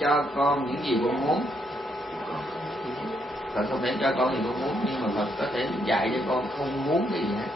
cho con những gì con muốn. Phật không thể cho con gì con muốn nhưng mà Phật có thể dạy cho con không muốn cái gì hết.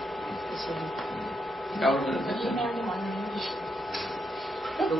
Đâu nữa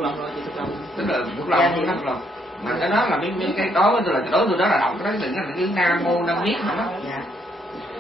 lòng rồi lòng tức là thuộc lòng không thuộc lòng mà cái đó là cái, cái, cái đó tức là cái đối tôi đó là đọc cái đó đừng là cái nam mô nam miết mà đó. Dạ.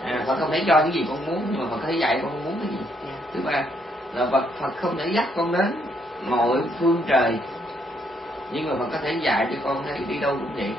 À, Phật không thể cho những gì con muốn nhưng mà Phật có thể dạy con muốn cái gì. Dạ. Thứ ba là Phật Phật không thể dắt con đến mọi phương trời nhưng mà Phật có thể dạy cho con thấy đi đâu cũng vậy.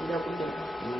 Đi đâu cũng được. Ừ.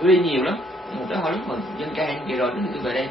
tôi đi nhiều lắm. Một cái hồi lúc mà dân can vừa rồi trước khi tôi về đây.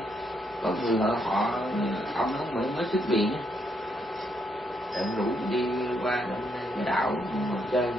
Có người họ, họ ông nó mới mới xuất viện Rồi rủ đi qua cái đảo mà chơi.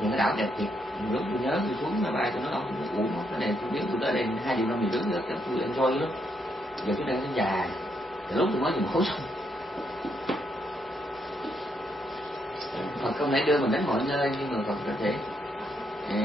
Những cái đảo đẹp thiệt. Lúc tôi nhớ tôi xuống máy bay tôi nói ông uổng cái này tôi biết tôi tới đây hai triệu năm thì đứng đó tôi enjoy lắm. Giờ tôi đang nó dài thì lúc tôi mới nhìn khối xong Phật không thể đưa mình đến mọi nơi nhưng mà Phật có thể ờ,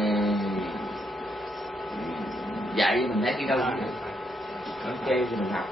dạy mình thấy đi đâu cũng được ok thì mình học.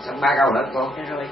Xong ba câu nữa con. Dạ rồi.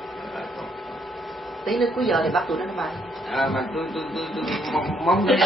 Tí nữa cuối giờ thì bắt tụi nó nó bài. À, mà tôi tôi tôi, tôi mong, mong cái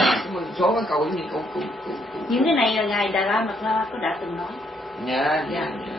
số cái câu như câu, câu. những cái này là ngài Đà La Mật La có đã từng nói. Dạ dạ dạ.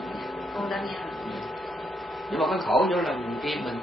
con đang nghe nhưng mà cái khổ chỗ là mình kia mình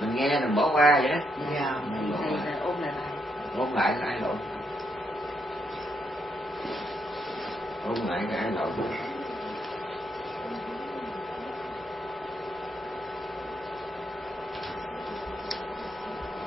mình nghe mình bỏ qua vậy đó. Dạ mình thầy qua. là ôm lại lại ôn lại cái ai lộn? Ôn lại cái ai lộn?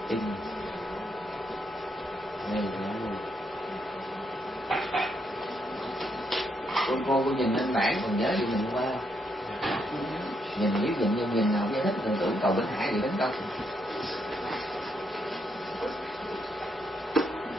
In đây là cô cô cô nhìn lên bảng còn nhớ gì mình qua nhìn biết nhìn nhưng nhìn nào giải thích rồi tưởng cầu bến hải gì đến công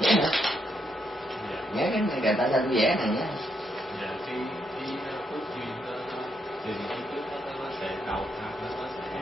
dễ hả? Nhớ cái này tại sao tôi vẽ này nhé. Dạ cái cái phước duyên nó từ những cái trước nó sẽ đầu nó nó sẽ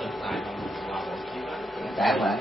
tồn tại trong vào một chiếc đó tại vậy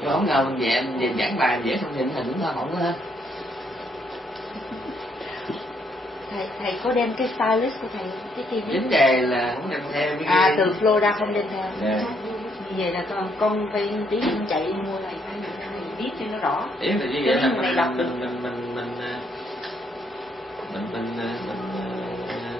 thì không ngờ mình vẽ mình về giảng bài vẽ xong nhìn hình cũng thơ mộng nữa ha thầy thầy có đem cái stylist của thầy cái nhé. vấn đề là không đem theo cái à từ Florida không đem theo Dạ. như vậy là con con phải tí con chạy mua này phải biết cho nó rõ ý là như vậy là mình mình mình mình mình à, mình mình à, mình à,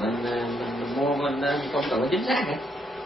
mình à, mình mình mua mình à, không cần phải chính xác hả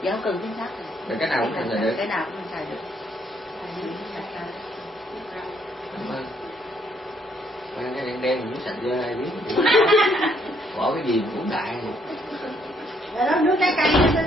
dạ không cần chính xác rồi cái nào cũng thành được cái nào cũng xài được cảm ơn cái đen đen muốn sạch dơ ai biết bỏ cái gì cũng uống đại Dạ đó nước trái cây đó xin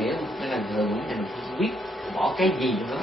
hiểu không? cái lần thường cũng mình biết bỏ cái gì đó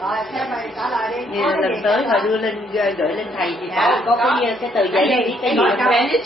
Rồi, theo mày trả lời đi. Cái lần gì tới mà đưa lên gửi lên thầy thì Dạ, có có có. cái cái tờ giấy Cái viết cái gì không? với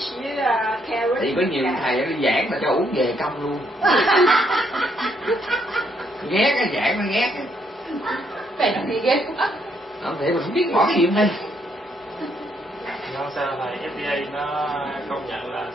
uh, thì có nhiều thầy nó giảng mà cho uống về công luôn ghét cái giảng nó ghét làm gì ghê quá. không thể mình không biết bỏ cái gì đây không sao thầy FDA nó công nhận là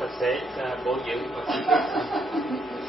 sạch sẽ à, bổ dưỡng và chi tiết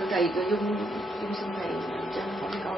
Thưa thầy tôi dung dung xin thầy cho nó hỏi câu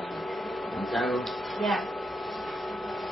làm sao luôn Dạ.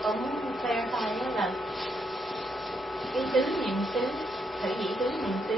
Con muốn clarify á là cái tứ niệm xứ, thử dĩ tứ niệm xứ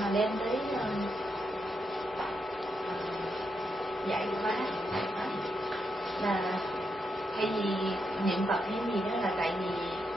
mà đem tới ờ, ờ, giải hóa đó. là thay vì niệm Phật hay gì đó là tại vì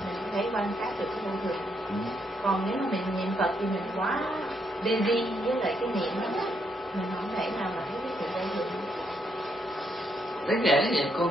mình có thể quan sát được cái vô thường ừ. còn nếu mà mình niệm Phật thì mình quá busy với lại cái niệm đó mình không thể nào mà thấy cái sự vô thường vấn đề nó vậy cô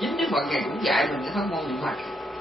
chính đức phật ngài cũng dạy mình cái pháp môn niệm phật.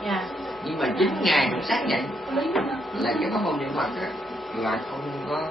Dạ. Nhưng mà chính ngài cũng xác nhận là cái pháp môn niệm phật á, là không có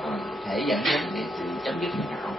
thể dẫn đến cái sự chấm dứt nào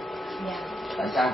dạ. Tại sao?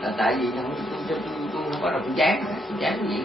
Là tại vì không tôi tôi tôi, tôi không có tôi chán. Chán cái gì?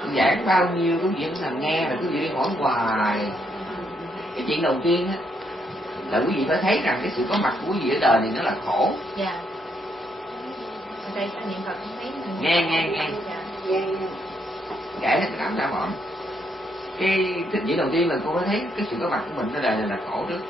Tôi giảng bao nhiêu cái chuyện thằng nghe là cứ gì đi hỏi hoài. cái chuyện đầu tiên á là quý vị phải thấy rằng cái sự có mặt của quý vị ở đời thì nó là khổ. Dạ. Ở đây niệm phật thấy Nghe, nghe, nghe. dạ. Giải hết đám ra bỏ cái thích dĩ đầu tiên là cô phải thấy cái sự có mặt của mình ở đời này là khổ trước.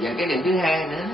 Và cái điều thứ hai nữa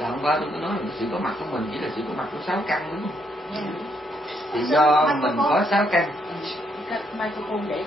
là hôm qua tôi có nói là cái sự có mặt của mình chỉ là sự có mặt của sáu căn đúng không? Dạ. Thì do mình có sáu căn. Cái microphone để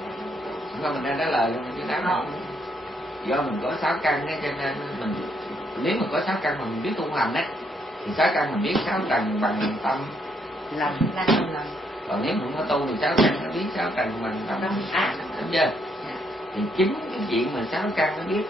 không mình đang nói lời rồi chứ đám nào do mình có sáu căn á cho nên mình nếu mà có sáu căn mà mình biết tu hành á thì sáu căn mình biết sáu trần bằng tâm. Lầm là lầm còn nếu mình không có tu thì sáu căn nó biết sáu trần bằng tâm. Ác đúng chưa? Thì chính cái chuyện mà sáu căn nó biết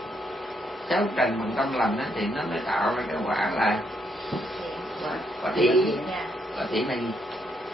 sáu trần bằng tâm lành á thì nó mới tạo ra cái quả là Thì- thiện. có thiện là gì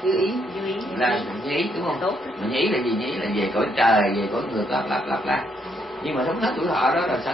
như ý lưu ý. Là mình ý đúng không? Tốt. Mình nghĩ là gì? Nghĩ là về cõi trời về cõi người lặp lặp lặp lại nhưng mà sống hết tuổi thọ đó rồi sao?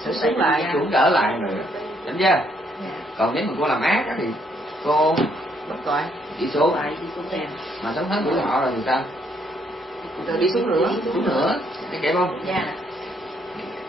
Sẽ xuống lại cũng trở lại rồi. Đúng chưa? Dạ. Còn nếu mà cô làm ác thì cô bất coi. đi xuống. Em? Mà sống hết tuổi thọ rồi thì sao rồi đi xuống nữa xuống nữa cái kịp không? Dạ.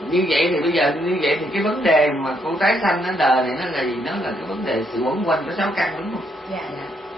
Như vậy thì bây giờ như vậy thì cái vấn đề mà cô tái sanh ở đời này nó là gì? Nó là cái vấn đề sự quẩn quanh của sáu căn đúng không? Dạ.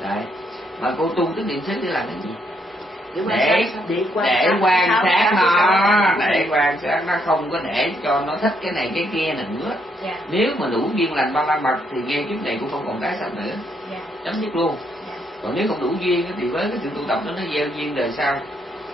Đấy mà cô tu tức niệm xứ để làm cái gì? Để để quan sát nó. để quan sát nó không có để cho nó thích cái này cái kia nữa. Dạ. Nếu mà đủ duyên lành ba la mật thì nghe kiếp này cũng không còn tái sanh nữa. Dạ. Chấm dứt luôn. Dạ. Còn nếu không đủ duyên thì với cái sự tu tập đó nó gieo duyên đời sau.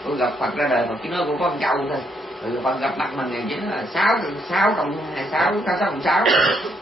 Tôi gặp Phật ra đời Phật chỉ nói cũng có một câu thôi. Rồi Phật gặp mặt mình ngày chỉ nói là sáu sáu cộng hai sáu sáu sáu cộng sáu.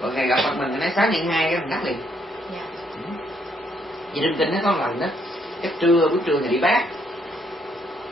Còn ngày gặp mặt mình nói sáu nhân hai cái mình đắt liền vì trên kinh nó có lần đó. Chắc trưa buổi trưa ngày đi bác.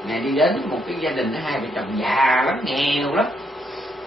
Ngày đi đến một cái gia đình hai vợ chồng già lắm nghèo lắm.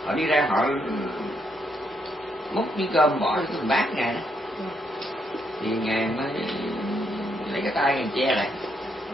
Họ đi ra họ múc miếng cơm bỏ cho cái bát ngài đó. Thì ngài mới lấy cái tay ngài che lại.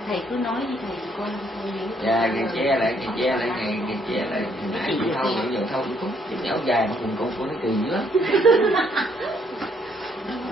Thầy cứ nói với thầy con hiểu dạ ngài che lại ngài che lại ngài ngài che lại. Hồi nãy chị thâu bây giờ thâu cũng chút cái dài mà quần cục của nó kỳ dữ lắm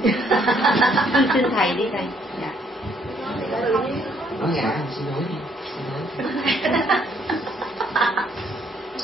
con xin thầy đi thầy. Dạ. Nói dạ xin lỗi đi xin lỗi.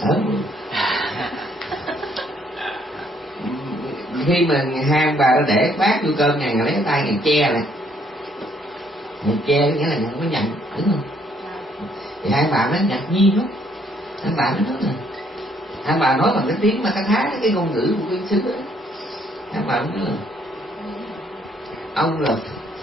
Ở khi mà hai bà đã để bát vô cơm này lấy cái tay ngài che lại. Ngài che nghĩa là không có nhận đúng không? Thì hai bà nó ngạc nhiên lắm. Hai bà nó nói là hai bà nói bằng cái tiếng mà cái thái cái ngôn ngữ của cái xứ hai bà nói là ông là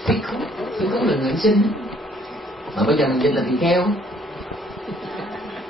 phí khúc phí khúc là người sinh. Mà bây giờ mình dịch là tỳ kheo.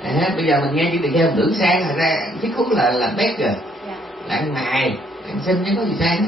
À, bây giờ mình nghe chữ tỳ kheo tưởng sang thật ra phí khúc là là bét rồi. Dạ. Là ăn mài ăn xin chứ có gì sai hết.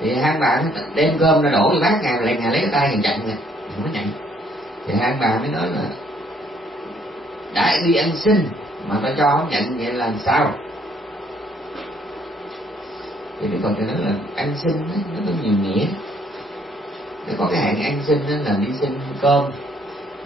Thì hai bà đem cơm ra đổ vô bát ngài lại ngài lấy cái tay ngài chặn rồi không có nhận thì hai bà mới nói là đã đi ăn xin mà tao cho không nhận vậy là làm sao? Thì Đức Phật nói là ăn xin đó, nó có nhiều nghĩa nó có cái hạn ăn xin đó là đi xin cơm.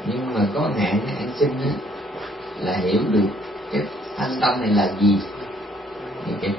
Nhưng mà có hạn ăn xin đó là hiểu được cái thanh tâm này là gì. Thì cái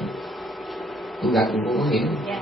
tôi gặp cũng có hiểu dạ.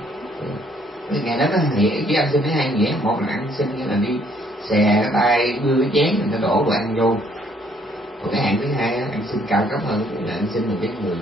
Cái ngày đó có nghĩa chỉ ăn xin có hai nghĩa một là ăn xin nghĩa là đi xè cái tay đưa cái chén người ta đổ đồ ăn vô. Còn cái hạng thứ hai á, ăn xin cao cấp hơn là ăn xin một cái người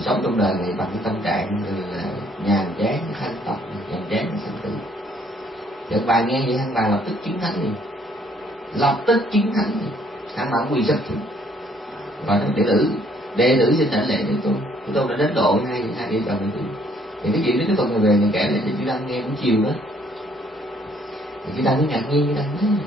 sống trong đời này bằng cái tâm trạng là nhàn chán thanh tập nhàn chán sanh tử được bà nghe vậy thằng bà lập tức chiến thắng liền. Lập tức chiến thắng liền. Thằng bà quỳ sắp xuống và nó đệ tử đệ tử xin đảnh lễ để tôi tôi đã đến độ hai hai vợ chồng đệ tử thì cái chuyện đó Đức Phật ngày về mình kể lại cho chú Đăng nghe buổi chiều đó. Thì chú Đăng cứ ngạc nhiên chú Đăng nói.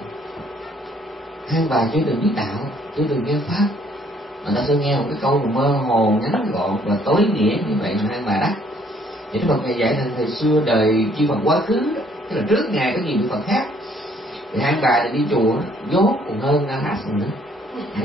Hai bà chưa từng biết đạo chưa từng nghe pháp. Mà ta sẽ nghe một cái câu mơ hồ ngắn gọn và tối nghĩa như vậy mà hai bà đắc thì Đức Phật ngày dạy là thời xưa đời chư Phật quá khứ. đó, tức là trước ngày có nhiều Đức Phật khác. Thì hai bà đi chùa dốt còn hơn Na Hát nữa.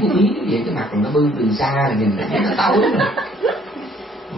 Không biết cái gì cái mặt nó bư từ xa là nhìn thấy nó tối rồi.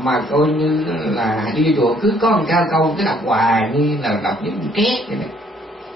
Mà coi như là đi chùa cứ có một cao câu cái đọc hoài như là đọc những két vậy này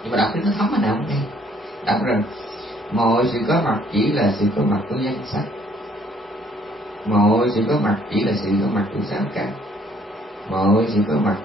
nhưng mà đọc cái nó thấm mà nào không nghe đọc rằng mọi sự có mặt chỉ là sự có mặt của danh sách, mọi sự có mặt chỉ là sự có mặt của sáng cả mọi sự có mặt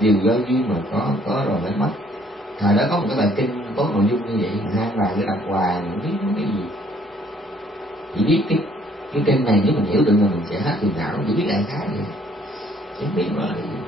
đều do duyên mà có có rồi mới mất. Thời đó có một cái bài kinh có nội dung như vậy hai bài cứ đọc hoài mà biết cái gì. Chỉ biết cái cái kênh này nếu mình hiểu được là mình sẽ hết phiền não chỉ biết đại khái vậy. Chứ biết nó là gì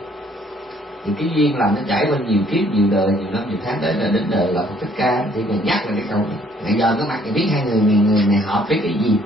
thì cái duyên làm nó trải qua nhiều kiếp nhiều đời nhiều năm nhiều tháng tới là đến đời là Phật thích ca. Thì mình nhắc là cái câu này. Ngày giờ có mặt thì biết hai người người, người này hợp với cái gì.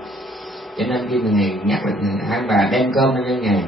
Cho nên khi mình này nhắc là hai bà đem cơm lên cho ngày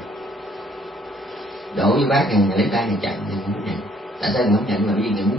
đổ với bác này lấy tay này chặn thì không nhận tại sao mình không nhận? Là vì ngài muốn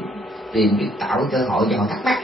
tìm cái tạo cái cơ hội cho họ thắc mắc.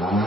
Đó.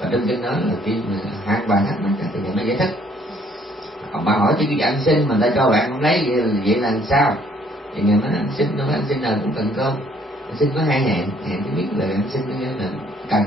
Và trong kinh nói là khi mà hai bà thắc mắc thì mình mới giải thích. Còn bà hỏi chứ cái ăn xin mà ta cho bạn không lấy vậy, vậy là làm sao? Thì ngày mới ăn xin nó ăn xin nào cũng cần cơm. Ăn xin có hai hẹn. Hẹn thì biết là ăn xin có nghĩa là cần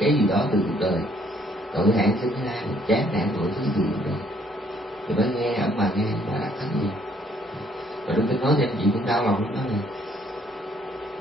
cái gì đó từ cuộc đời. Còn hẹn xin thứ hai là chán nản mọi thứ từ cuộc đời thì mới nghe ông bà nghe bà đặt thánh gì và trong kinh nói thì anh chị cũng đau lòng đó này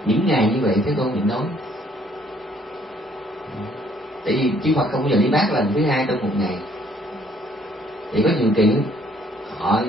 những ngày như vậy thế tôn định nói tại vì chứ Phật không bao giờ đi bác lần thứ hai trong một ngày. Thì có nhiều kỳ họ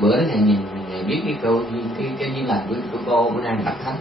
bữa đó ngày nhìn ngày biết cái câu cái cái như là của, của cô bữa nay đặt thánh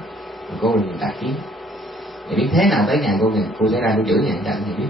cô là đặt kiến ngày biết thế nào tới nhà cô ngày cô sẽ ra cô chửi nhà chặn ngày biết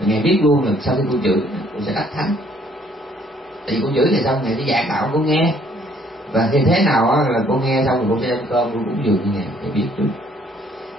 rồi ngày biết luôn là sau khi cô chửi cô sẽ đắc thánh thì cô chửi thì xong ngày sẽ giảng đạo cô nghe và khi thế nào á, là cô nghe xong rồi cô sẽ ăn cơm, cô cũng dường như này để biết được.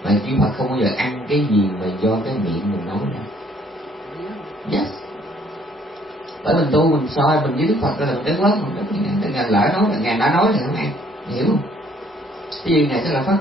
Mà chư Phật không bao giờ ăn cái gì mà do cái miệng mình nói ra yes. Bởi mình tu, mình soi, mình với đức phật là cái lớn mình rất cái ngàn lỡ nói là ngài đã nói thì không ăn. Hiểu không? Cái gì này tức là Phật?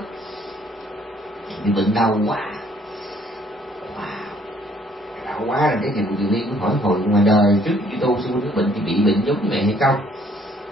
Bị bệnh đau quá. Wow. Đau quá là cái ngày của liên hỏi hồi ngoài đời trước khi tu sư huynh bệnh thì bị bệnh giống như vậy hay không?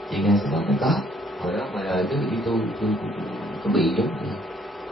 Thì ngài sẽ nói nó có. Hồi đó ngoài đời trước đi tu tôi có bị giống vậy.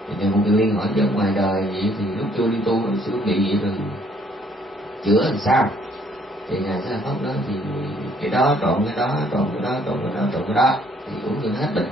Thì ngài một tự liên hỏi giống ngoài đời vậy thì lúc chưa đi tu sư bị vậy rồi. Chữa làm sao? Thì ngài sẽ pháp đó thì cái đó trộn cái đó, trộn cái đó, trộn cái đó, trộn cái đó. Thì uống cho hết bệnh.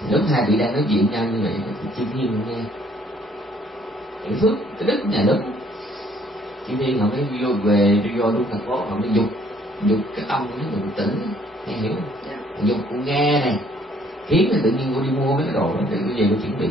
Thì lúc hai vị đang nói chuyện nhau như vậy thì chim thiên cũng nghe. Cái phước, cái đức nhà đức chim thiên họ mới vô về, đi vô đúng thành phố họ mới dục dục cái âm nó bình tĩnh nghe hiểu. Không dục cũng nghe này khiến thì tự nhiên cô đi mua mấy cái đồ đó tự nhiên về cô chuẩn bị.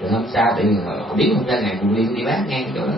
Rồi hôm sau tự họ, họ biết hôm sau ngày cùng liên đi bán ngang cái chỗ đó.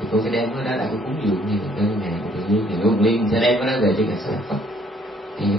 Thì cô sẽ đem cái đó là cô cúng dường như là ngày của tự nhiên thì ông liên sẽ đem cái đó về cho ngày sau phật hiểu.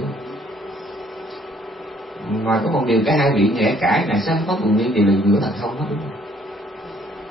Mà có một điều cả hai vị nghệ cãi ngày sáng pháp cùng liên đều là giữa thành không hết đúng không?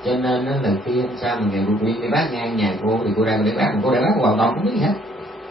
Cho nên nó là khi hôm sau mà ngày buồn liên đi bác ngang nhà cô thì cô đang để bác mà cô để bác hoàn toàn không biết gì hết.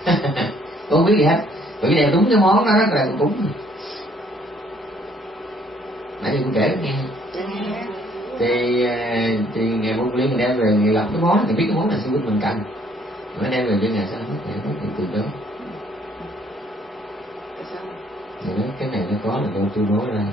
Cô không biết gì hết vì đem đúng cái món đó rất là cúng nãy giờ cô kể nghe. Thì thì ngày buôn liên mình đem về ngày lập cái món thì biết cái món là sư huynh mình cần nó đem về cho ngày sau hết ngày hết thì từ đó. Thì nói cái này nó có là tôi tôi nói ra.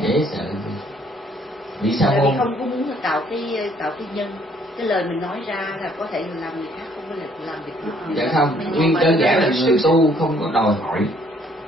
Dễ sợ. Vì sao không không muốn tạo cái tạo cái nhân cái lời mình nói ra là có thể làm người khác không có được làm việc đó. dạ không, nguyên đơn giản là người tu không có đòi hỏi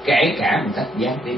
kể cả một cách gián tiếp.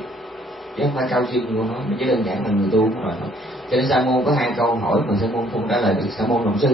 Chứ không phải cao siêu như nói mà chỉ đơn giản là người tu không đòi hỏi. Cho nên sa môn có hai câu hỏi mà sa môn không trả lời được. Sa môn đồng sư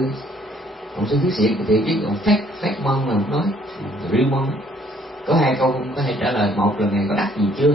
đồng sư thiết sĩ thì biết còn phát phát mân là không nói. Riêng mân có hai câu không có thể trả lời. Một là ngài có đắc gì chưa?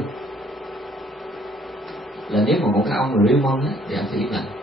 Là nếu mà một cái ông người riêng mân á, thì ông sẽ im lặng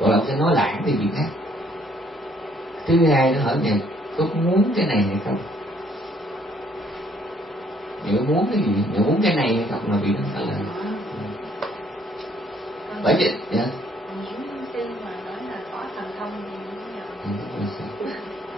gọi là sẽ nói lãng đi chuyện khác. Thứ hai nó hỏi ngài có muốn cái này hay không? Nếu muốn cái gì? Nếu muốn cái này hay không? Là vì nó phải là bởi vậy dạ.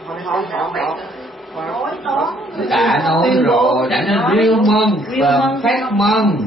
Nói toán đã nói rồi đã nói riêu mân và phát mân.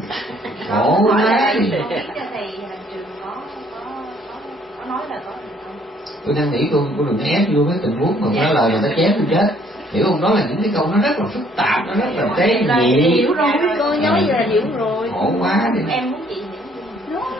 Khổ quá biết cho thầy hành trường có có có có nói là có thần thông tôi đang nghĩ cô cô đừng có ép vô cái tình huống mà cô nói lời mà ta chém tôi chết. Hiểu không đó là những cái câu nó rất là phức tạp nó rất là tế là nhị. hiểu rồi cô nói vậy là hiểu rồi. Khổ quá đi. Em muốn chị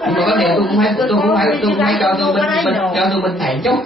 nhưng mà vấn đề tôi cũng phải tôi cũng phải tôi cũng phải cho tôi bên, bên cho tôi bên thầy chút.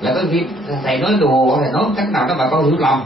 Là có khi thầy nói đùa thầy nói cách nào đó bà con hiểu lầm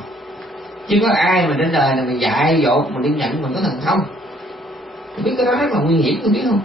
chứ có ai mà trên đời này mình dạy dỗ mình đi nhận mình có thần thông. Tôi biết cái đó rất là nguy hiểm tôi biết không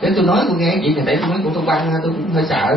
để tôi nói cô nghe vậy là tại tôi nói cô thông băng tôi cũng hơi sợ.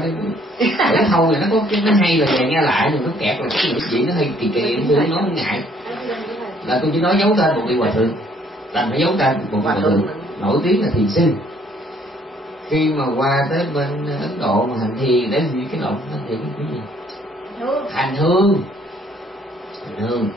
Để thâu này nó có cái nó hay là về nghe lại nhưng nó kẹt là cái gì nó hơi kỳ kỳ tôi nói không ngại. Là tôi chỉ nói dấu tên một vị hòa thượng. Đành phải dấu tên một hòa thượng nổi tiếng là thiền sư khi mà qua tới bên ấn độ mà hành thiền đấy gì cái lộn hành thiền cái gì? Hành hương. Hành hương.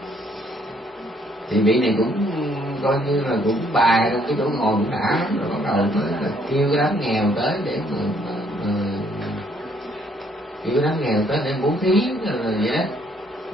Thì vị này cũng coi như là cũng bài trong cái chỗ ngồi đã rồi bắt đầu mới là kêu cái đám nghèo tới để mà, mà, mà kêu cái đám nghèo tới để bố thí rồi vậy đó.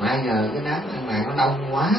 Mà ngờ cái đám ăn mày nó đông quá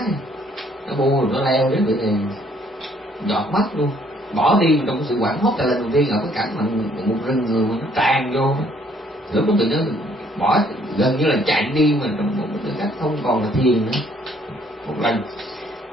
nó bu rồi nó leo đến bị thì giọt mắt luôn. Bỏ đi trong sự quảng hốt tại lần đầu tiên ở cái cảnh mà một rừng người mà nó tràn vô lúc đó tụi nó bỏ gần như là chạy đi mà trong một cái cách không còn là thiền nữa. Một lần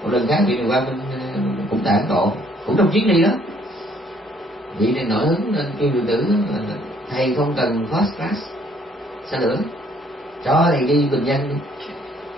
một lần khác thì người qua bên ờ, ấn độ cũng trong chuyến đi đó. Vị này nổi hứng nên kêu đệ tử là thầy không cần first class sao nữa cho thầy đi bình dân đi.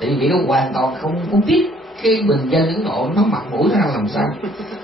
Tại vì vị đó hoàn toàn không không biết cái bình dân ấn độ nó mặt mũi nó làm sao.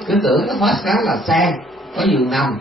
Cứ tưởng nó first class là sang có giường nằm.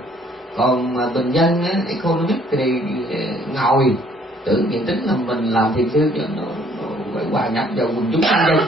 Còn bình dân á, economic thì ờ, ngồi. Tưởng diện tính là mình làm thiền sư cho nó, nó phải hòa nhập vào quần chúng nhân dân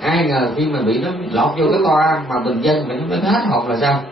ai ngờ khi mà bị nó lọt vô cái toa mà bình dân mình nó hết hồn là sao?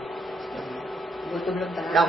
Đông.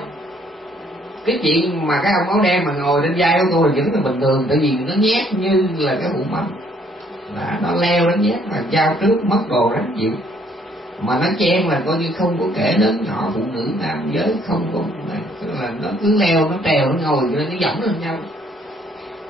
Cái chuyện mà cái ông áo đen mà ngồi trên vai của tôi là vẫn là bình thường tại vì nó nhét như là cái hũ mắm. Là nó leo nó nhét mà trao trước mất đồ rắn chịu. Mà nó chen là coi như không có kể lớn nhỏ phụ nữ nam giới không có tức là nó cứ leo nó trèo nó ngồi nó dẫm lên nhau.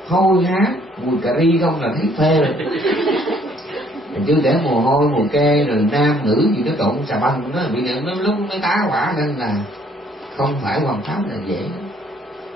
Hôi há mùi cà ri không là thấy phê rồi mình chưa kể mồ hôi mồ kê, rồi nam, nữ gì nó trộn xà băng nó bị này nó lúc nó tá quả nên là không phải hoàn pháp là dễ.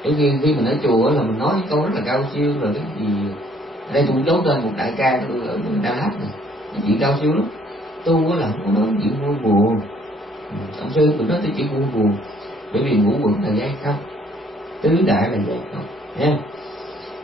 Tự nhiên khi mình ở chùa là mình nói những câu rất là cao siêu, rồi cái gì, ở đây tôi cũng giấu tên một đại ca tôi ở Đà Lạt này, cái chuyện cao siêu lắm. Tu là không có nói chuyện vui buồn. Ừ, ông sư mình nói tới chuyện vui buồn, bởi vì ngũ quẩn là dây không tứ đại là dây không? nha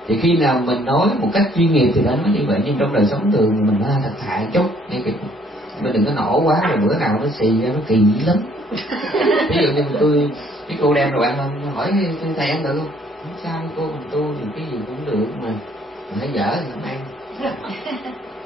thì khi nào mình nói một cách chuyên nghiệp thì phải nói như vậy. Nhưng trong đời sống thường mình nói thật thà chút nghe kịp mình đừng có nổ quá rồi bữa nào nó xì ra nó kỳ lắm. Ví dụ như tôi cái cô đem đồ ăn lên hỏi thầy ăn được không? Không sao cô mình tu thì cái gì cũng được mà. Mình hãy dở thì không ăn.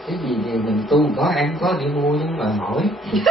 Cái gì thì mình tu có ăn có đi mua nhưng mà hỏi.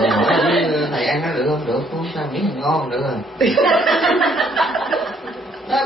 Rồi hỏi với thầy ăn nó được không? Được không sao miễn là ngon được rồi đó,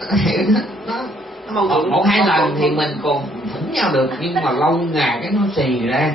nó, nó, nó, Nó mâu một, một hai lần thì mình. còn thỉnh nhau được nhưng mà lâu ngày cái nó xì ra.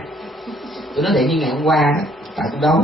Tôi nói thiệt như ngày hôm qua đó tại tôi đói.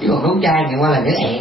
Chứ còn nấu chay ngày qua là nhớ ẹ.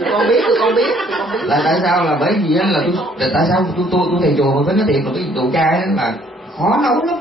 Tụi con biết, tụi con biết, tụi con biết. là tại sao là bởi vì là tôi là tại sao tôi tôi tôi thầy chùa mà phải nói thiệt là cái đồ chay đó là khó nấu lắm.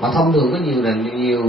Mà thông thường có nhiều là nhiều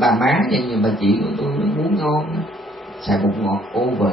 bà má và nhiều bà chị của tôi muốn ngon xài bột ngọt over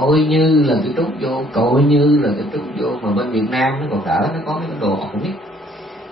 coi như là cái trúc vô, coi như là cái trúc vô. Mà bên Việt Nam nó còn đỡ, nó có cái đồ organic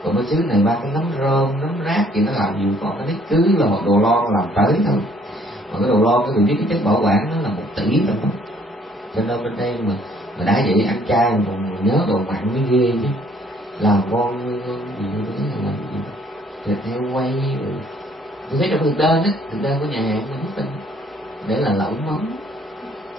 còn bên xứ này ba cái nấm rơm, nấm rác gì nó làm nhiều còn cái cứ là đồ lon làm tới thôi. Mà cái đồ lon cái vị biết cái chất bảo quản nó là một tỷ rồi đó. Cho nên bên đây mà mà đã vậy ăn chay mà còn nhớ đồ mặn mới ghê chứ. Làm con gì như thế là làm gì thịt heo quay, rồi. Tôi thấy trong thực đơn á, thực đơn của nhà hàng nó biết tin. Để là lẩu mắm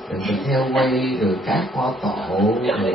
rồi mình theo quay rồi cá kho tổ rồi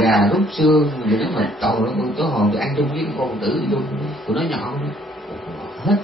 gà rút xương, rồi nó mà tàu nó con tối hòn thì ăn chung với con tử chung của nó nhỏ hết.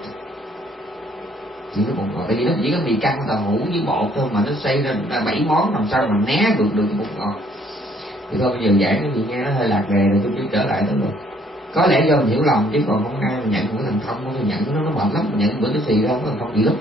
Chỉ có bụng ngọt tại vì nó chỉ có mì căng tàu hủ với bột thôi mà nó xây ra ra bảy món, làm sao mà né được được bụng ngọt thì thôi, bây giờ giải cái gì nghe nó hơi lạc đề rồi tôi biết trở lại đó rồi. Có lẽ do mình hiểu lầm chứ còn không ai mà nhận của cái thành thông mình nhận nó nó mệt lắm, mà nhận bữa nó xì ra, không có thành thông gì lắm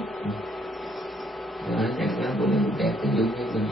ví dụ như mình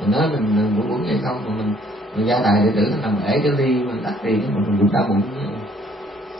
mình nói mình mình bụng uống hay không mà mình mình gia tài đệ tử nó nằm ể cái ly mình đắt tiền mà mình cũng đau bụng.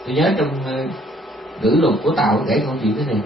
Tôi nhớ trong ờ, ngữ lục của tàu kể câu chuyện thế này.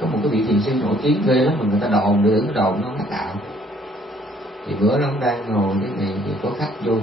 Có một cái vị thiền sư nổi tiếng ghê lắm mà người ta đồn đệ tử nó đồn nó không tạo, đạo. Thì bữa đó ông đang ngồi cái này thì có khách vô.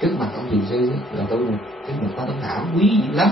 Trước mặt ông thiền sư là tôi nè trước mặt có tấm thảm quý lắm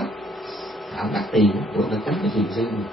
thảm đắt tiền của người cúng cái thiền sư này.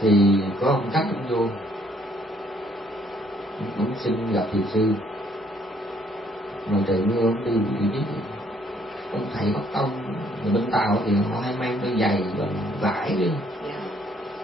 thì có ông khách cũng vô. Ông xin gặp thiền sư mà trời mưa ông đi gì biết. Ông thầy bắt tông người bên tàu thì họ hay mang đôi giày bằng vải chứ Dạ.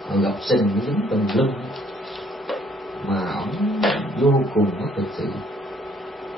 họ gặp sình dính tùm lum. Mà ổng vô cùng nó thực sự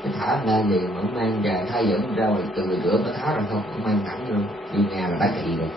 cái thả ra gì mà mang dài thay dẫn ra ngoài từ người rửa nó tháo ra không cũng mang thẳng luôn đi nhà là đã kỳ rồi.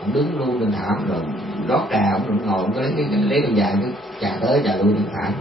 Ông đứng luôn trên thảm rồi rót trà ông đừng ngồi ông có lấy cái, lấy cái dài cái trà tới trà lui trên thảm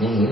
nghe hiểu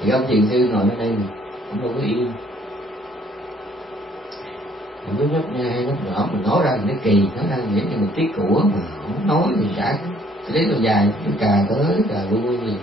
thì ông thiền sư ngồi bên đây cũng ông đâu có yên mình cứ nhấp nhai nhấp nhỏ mình nói ra mình nó kỳ nói ra nghĩa như mình tiếc của mà không nói thì chả lấy đồ dài cái trà tới trà lui gì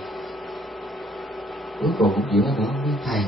cuối cùng cũng chịu hết nó với thầy.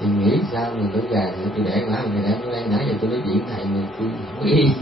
Thì nghĩ sao mình tôi già thì tôi để mãi mình để nó đây nãy giờ tôi nói chuyện thầy mình tôi không yên.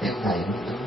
Em thầy nó nói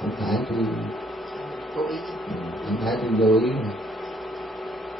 không phải tôi ý. không phải tôi vô ý. Mà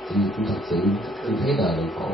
thì tôi thật sự tôi thấy đời là khổ.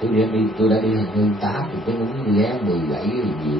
Tôi đã đi tôi đã đi hành hương tám thì cái núm ghé mười bảy cái gì?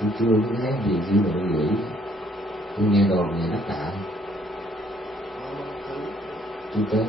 Tôi chưa có thấy gì gì mà tôi nghĩ tôi nghe đồn nhà đất tạ tôi tới.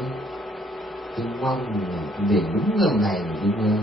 Tôi mong là tôi về đúng cái này mà tôi mơ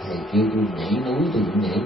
thầy kêu tôi nhảy núi ờ, tôi cũng nhảy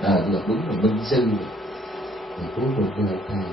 đời tôi đúng là minh sư thì cuối cùng tôi gặp thầy.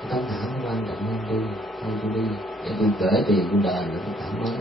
Cái tấm thảm nó quan trọng hơn tôi thôi tôi đi để tôi kể tiền tôi đền để tôi cảm ơn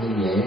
không dễ.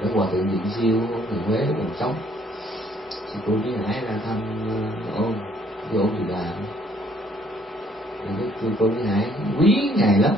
Để hòa thượng điện siêu người huế còn sống. Thì cô với hải ra thăm ờ, ôn cái ôn thì làm rồi cái cô, cô hải quý ngài lắm.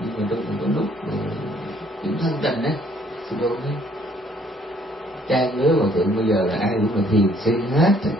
Nhưng mà tôi cũng có lúc những thân tình á thì cô nói trang lứa hòa thượng bây giờ là ai cũng là thiền sư hết rồi.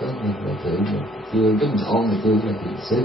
Có người hòa thượng mà chưa cái mình on mà chưa là thiền sư.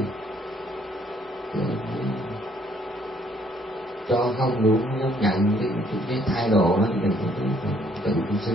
Cho không đủ nó nhận cái, cái, cái thái độ đó đừng có thứ tự tu sư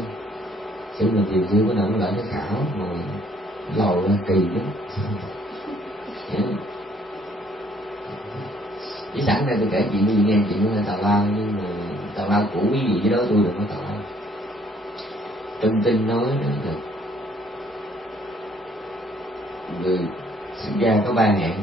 sư mình thiền sư bắt đầu nó lại cái khảo rồi lầu là kỳ lắm. chỉ sẵn đây tôi kể chuyện gì nghe chuyện của tào lao, nhưng mà tào lao của quý vị với đó tôi đừng có tào lao trong kinh nói đó là người sinh ra có ba hạng.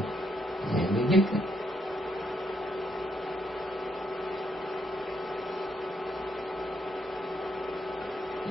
Hạng thứ nhất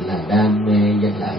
là đam mê danh lợi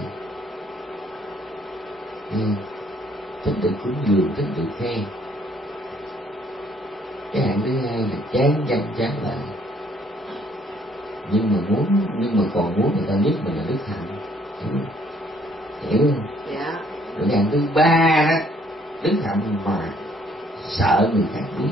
ừ. thích được cúng dường thích được khen. Cái hạng thứ hai là chán danh chán lợi nhưng mà muốn nhưng mà còn muốn người ta biết mình là đức hạnh. Hiểu không? Dạ. rồi hạng thứ ba đó đức hạnh mà sợ người khác biết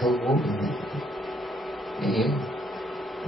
không muốn người khác biết. Hiểu không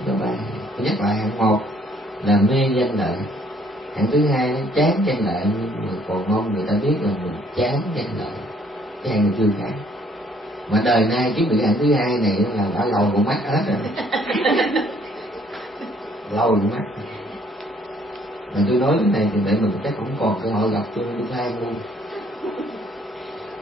thứ ba nhắc lại hạng một là mê danh lợi hạng thứ hai nó chán danh lợi nhưng mà còn mong người ta biết là mình chán danh lợi cái hạng chưa khác. Mà đời nay kiếm được hạng thứ hai này là đã lầu của mắt hết rồi. Lâu của mắt. Mà tôi nói cái này thì để mình chắc cũng còn cơ hội gặp tôi tôi than luôn.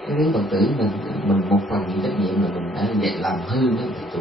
Cái nếu phật tử mình mình một phần trách nhiệm là mình đã dạy làm hư cái thầy chủ.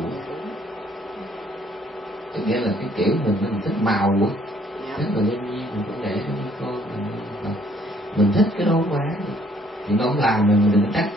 Tức nghĩa là cái kiểu mình mình thích màu á Dạ. thích mà đương nhiên mình cũng để cho đi con mình, mình, mình thích cái đó quá. Thì nó không làm mình mình đừng trách.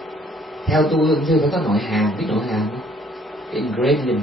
Theo tôi ông sư phải có nội hàm biết nội hàm không? Cái ingredient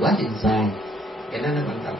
quá trình dài. Cái đó nó quan trọng.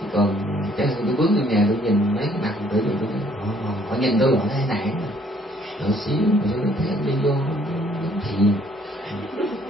Thì còn chắc là tôi bước vô nhà tôi nhìn mấy cái mặt phật tử rồi tôi họ, họ, ờ, họ nhìn tôi họ thấy nản à. rồi xíu mà tôi thấy anh đi vô nó thì.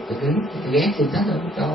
Tôi cứ tôi ghét xin sách tôi cho.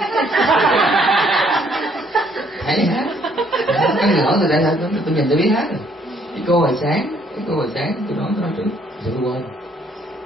Thấy hết lỡ người hỏi tôi tại sao tôi, tôi nhìn tôi biết hết rồi. Cái cô hồi sáng cái cô hồi sáng tôi nói tôi nói trước rồi tôi quên.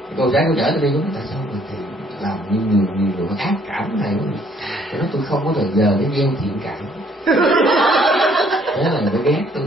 Cái cô hồi sáng tôi chở tôi đi đúng tại sao mà thầy làm như nhiều nhiều người ác cảm này? Quá tôi nói tôi không có thời giờ để gieo thiện cảm. Thế là người ta ghét tôi.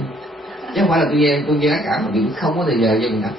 Chứ không phải là tôi gieo tôi gieo ác cảm mà vì tôi không có thời giờ gieo thiện cảm.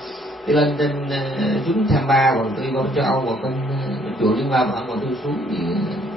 Tôi lên trên uh, xuống Tampa hoặc tôi qua châu Âu hoặc bên uh, chùa Liên Ba mà tôi xuống thì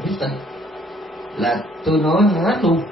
Houston. Là tôi nói hết luôn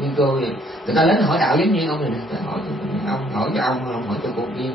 như cô vậy người ta đến hỏi đạo giống như ông này ta hỏi ông hỏi cho ông ông hỏi cho cô kia.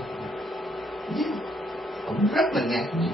Ông rất là ngạc nhiên.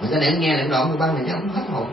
Mà sao để nghe lại đoạn người băng này chắc ông hết hồn.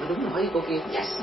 Mà đúng rồi cô kia. yes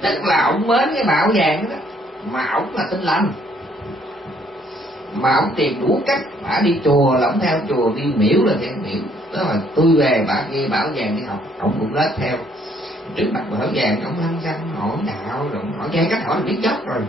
tức là ông mến cái bảo vàng đó mà ông là tin lành. Mà ông tìm đủ cách bà đi chùa là ông theo chùa đi miễu là theo miễu. Đó là tôi về bà kia bảo vàng đi học ông cũng lết theo trước mặt bảo vàng ông lăn xăng hỏi đạo rồi hỏi nghe cách hỏi là biết chót rồi.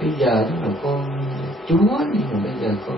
Bây giờ nó là con chúa nhưng mà bây giờ con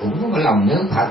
cũng có cái lòng nhớ thật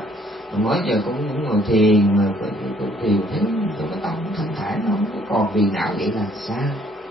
mà mới giờ cũng cũng ngồi thiền mà phải tu thiền thấy trong cái tâm thanh thản nó không có còn phiền não vậy là sao?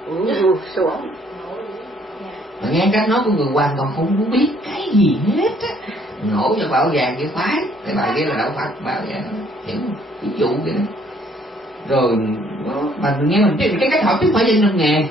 Ủa, xuống mà nghe cách nói của người hoàn toàn không có biết cái gì hết á. Nổ cho bảo vàng cái khoái. Cái bài kia là đạo phật bảo vàng hiểu ví dụ vậy đó rồi mà nghe mình cái cái cách hỏi chứ phải dân trong nghề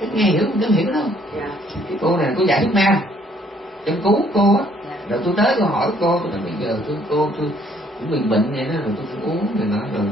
cái nghe hiểu không hiểu đâu dạ. Cái cô này cô dạy thuốc nam trong cứu cô á. Dạ. Rồi tôi tới tôi hỏi cô tôi nói bây giờ tôi cô tôi cũng bị bệnh vậy đó rồi tôi phải uống rồi nói rồi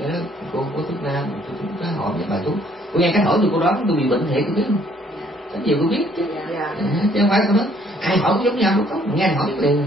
cái đó cô có thuốc nam tôi cũng có hỏi với bài thuốc cô nghe cái hỏi tôi cô đoán tôi bị bệnh thiệt tôi biết. Không cái gì cô biết chứ. Dạ. À, chứ không phải cô nói ai hỏi cũng giống nhau đâu có nghe hỏi biết liền.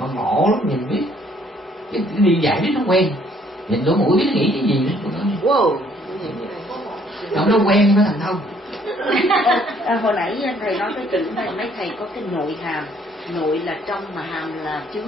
Mà ngộ lắm nhìn biết. Cái, cái đi dạy biết nó quen nhìn lỗ mũi biết nó nghĩ cái gì đó wow. Không nó quen nó thành thông. À, hồi nãy thầy nói cái chữ này mấy thầy có cái nội hàm. Nội là trong mà hàm là chứa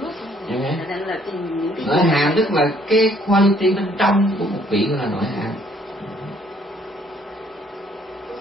Dạ. Cho nên là cái, những cái nội hàm tức là cái quality bên trong của một vị gọi là nội hàm.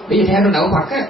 Bây giờ theo trong đạo Phật á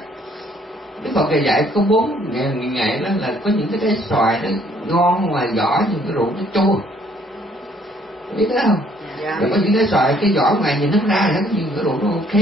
Đức Phật ngày dạy có bốn ngày, ngày đó là có những cái trái xoài nó ngon ngoài vỏ nhưng cái ruột nó chua. Biết đó không dạ. Rồi có những cái xoài cái vỏ ngoài nhìn nó ra nữa có những cái ruột nó ok.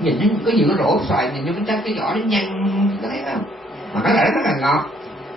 Nhìn nó có nhiều cái rổ xoài nhìn cái trái cái vỏ nó nhăn có thấy không? Mà nó lại rất là ngọt.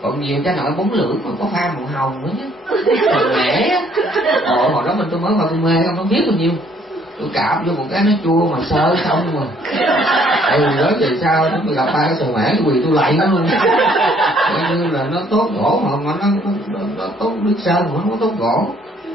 Còn nhiều trái nội bốn lưỡng mà có pha màu hồng nữa chứ. Mẻ á. Ồ, hồi đó mình tôi mới vào tôi mê không có biết bao nhiêu. Tôi cạp vô một cái nó chua mà sơ xong mà ừ đó về sau tôi gặp ba cái sờ mẻ quỳ tôi lạy nó luôn. Coi như là nó tốt gỗ mà mà nó, nó, nó, nó tốt nước sơn mà nó tốt gỗ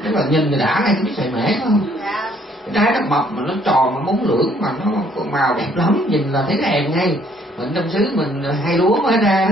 tức là nhìn thì đã này biết sợi mẻ không? Dạ. Cái trái nó mập mà nó tròn mà bốn lưỡng mà nó có màu đẹp lắm nhìn là thấy thèm ngay. Mình trong xứ mình hay lúa mới ra.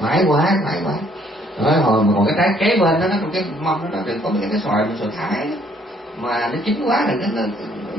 Phải quá phải quá. Rồi hồi mà còn cái trái kế bên đó nó còn cái mâm đó, nó đừng có cái, cái xoài mà xoài thái đó. mà nó chín quá rồi nó, nó,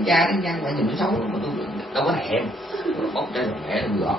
da nó nhăn phải nhìn nó xấu mà tôi đâu có thèm bóc trái rồi mẻ nó gọt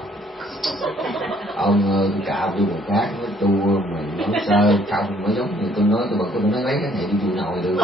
ông ờ, cả tôi cạo một cái nó chua mà nó sơ không, nó giống như tôi nói, tôi bật tôi nói lấy cái này đi chùi nồi được.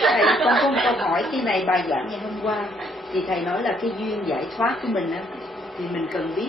Thầy, con có một câu hỏi cái này bài giảng ngày hôm qua, thì thầy nói là cái duyên giải thoát của mình á, thì mình cần biết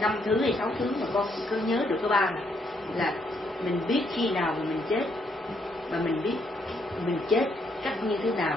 năm thứ hay sáu thứ mà con cứ nhớ được cái ba này là mình biết khi nào mà mình chết, và mình biết mình chết cách như thế nào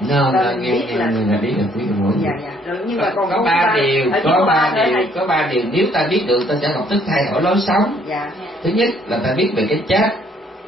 nó mình nghe nghe là- người là biết là biết là mỗi dạ dạ. Rồi nhưng mà có, còn có ba điều có ba điều có ba điều. Nếu ta biết được ta sẽ lập tức thay đổi lối sống. Dạ. Thứ nhất là ta biết về cái chết.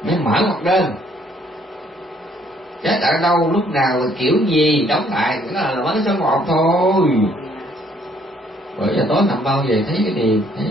Mới mở hoặc đơn chết ở đâu lúc nào và kiểu gì đóng lại cái là, là mới số một thôi. Bởi giờ tối nằm bao về thấy cái điều thấy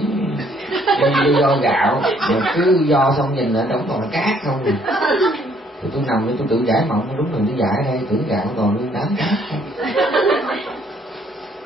do gạo mà cứ do xong nhìn lại đóng toàn là cát không à. thì tôi nằm đây tôi tự giải mộng đúng rồi tôi giải đây tưởng gạo còn nguyên đám cát không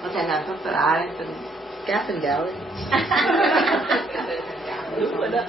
có thể làm tất lại từng cát từng gạo đi. Đúng rồi đó.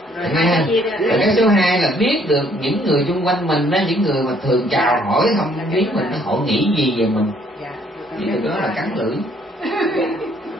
Rồi cái số hai là biết được những người xung quanh mình đó những người mà thường chào hỏi không biết mình nó họ nghĩ gì về mình. Dạ biết cái được thứ đó là ba- cắn lưỡi.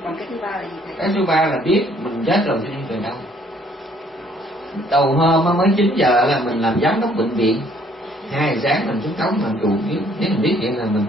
Còn cái thứ ba là gì thầy? Cái số ba là biết mình chết rồi sẽ đi về đâu. Đầu hôm mới 9 giờ là mình làm giám đốc bệnh viện hai giờ sáng mình xuống cống mình chuột nếu nếu mình biết vậy là mình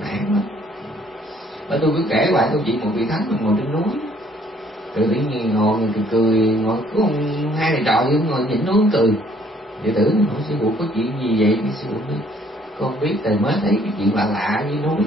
nản lắm. Và tôi cứ kể lại câu chuyện một vị thánh mình ngồi trên núi. Tự tự nhiên ngồi, cười cười, ngồi. Cứ ông hai thầy trò cũng ngồi nhìn núi cười. Đệ tử nó hỏi sư phụ có chuyện gì vậy? Cái sư phụ nói, con biết thầy mới thấy cái chuyện lạ lạ với núi.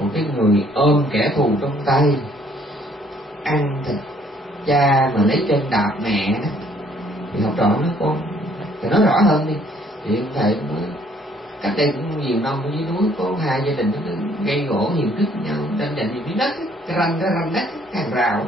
Một cái người ôm kẻ thù trong tay. Ăn thịt cha mà lấy chân đạp mẹ đó. Thì học trò nói, con thì nói rõ hơn đi thì ông cũng nói cách đây cũng nhiều năm ở dưới núi có hai gia đình nó gây gỗ hiềm khích nhau tranh giành nhiều miếng đất á, cái răng cái đất hàng rào.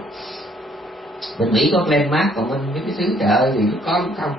Bên mỹ có landmark còn bên mấy cái xứ chợ thì nó có lúc không.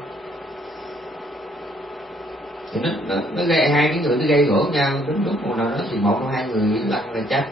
Thì nó, nó, nó gây hai cái người nó gây gỗ nhau đến lúc một nào đó thì một trong hai người lăn ra chết.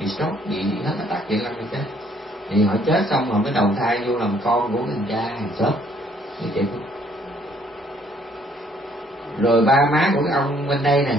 Bị stroke bị hết nó tắc vậy lăn ra chết. Thì họ chết xong rồi mới đầu thai vô làm con của thằng cha hàng xóm. Thì vậy rồi ba má của cái ông bên đây nè.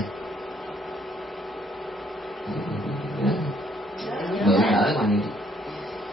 Mượn đỡ mà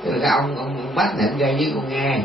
tức là cái ông ông, ông bách này ông gây với con nghe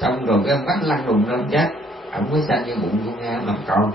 xong rồi cái ông bách lăn đùng ra chết ông mới sanh vô bụng con nga làm con.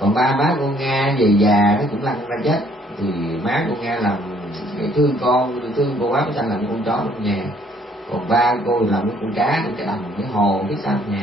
Còn ba má con nga về già nó cũng lăn ra chết thì má con nga làm cái thương con thương cô mới sanh làm con chó trong nhà. Còn ba cô làm cái con cá trong cái đầm cái hồ phía sau nhà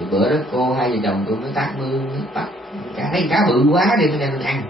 thì bữa đó cô hai vợ chồng tôi mới tát mưa nước bắt cá thấy cá bự quá đi mới đem lên ăn.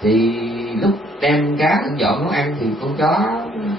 Thì lúc đem cá lên dọn nấu ăn thì con chó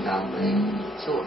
nó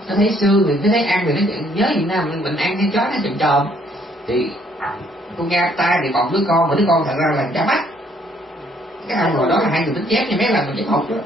nó thấy xương thì nó thấy ăn thì nó nhớ Việt Nam mình, mình ăn cái chó nó chồm chồm thì con nghe tay thì bọc đứa con mà đứa con thật ra là chó bắt cái ông hồi đó là hai người tính chém nha mấy lần mình chỉ học đó.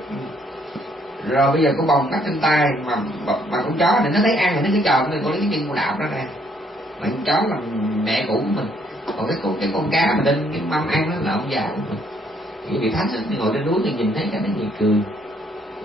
Rồi bây giờ cô bồng cắt trên tay mà mà, mà con chó này nó thấy ăn thì nó cứ chờ nên cô lấy cái chân cô đạp ra ra mà con chó là mẹ cũ của mình. Còn cái con cái con cá mà lên cái mâm ăn đó là ông già của mình. Thì vị thánh ngồi trên núi thì nhìn thấy cảnh đó gì cười.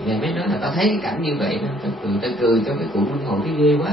Thì mới nói là tao thấy cái cảnh như vậy đó. Tao cười tao cười cho cái cụ luân hồi thấy ghê quá.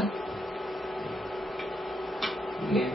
Ghê.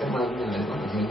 Cảm ơn lời có mà hay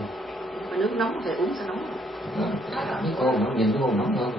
mà nước nóng thì uống sao nóng? Mấy cô mà nhìn cái cô nóng hơn.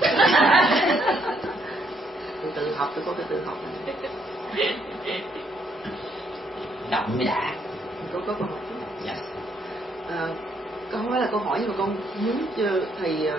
Từ từ học tôi có cái tự học này đậm mới đã. Có có câu hỏi chứ dạ. À, con không phải là câu hỏi nhưng mà con muốn cho thầy à,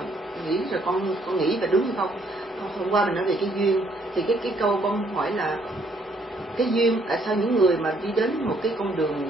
nghĩ rồi con con nghĩ và đúng hay không? Hôm qua mình nói về cái duyên thì cái cái câu con hỏi là cái duyên tại sao những người mà đi đến một cái con đường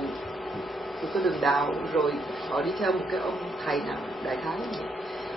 một cái đường đạo rồi họ đi theo một cái ông thầy nào đại như vậy.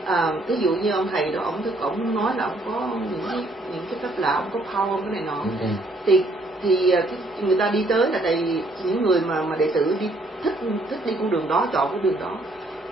à, ví dụ như ông thầy đó ông thức ông nói là ông có những cái những cái phép lạ ông có power ông cái này nọ. Ok thì thì à, cái, người ta đi tới là tại những người mà mà đệ tử đi thích thích đi con đường đó chọn cái đường đó.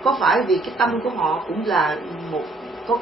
Có phải vì cái tâm của họ cũng là một có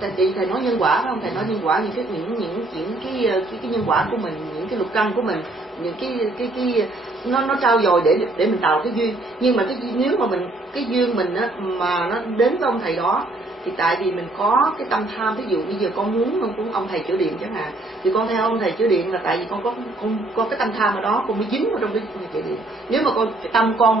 thầy, thầy, thầy nói nhân quả phải không? Thầy nói nhân quả những cái những những những cái à, cái, cái nhân quả của mình những cái lục căn của mình những cái cái cái nó nó trao dồi để để mình tạo cái duyên. Nhưng mà cái nếu mà mình cái duyên mình á mà nó đến với ông thầy đó thì tại vì mình có cái tâm tham ví dụ bây giờ con muốn con cũng ông thầy chữa điện chẳng hạn thì con theo ông thầy chữa điện là tại vì con có con có cái tâm tham ở đó con mới dính vào trong cái cái chữa điện. Nếu mà con cái tâm con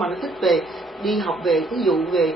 mà nó thích về đi học về ví dụ về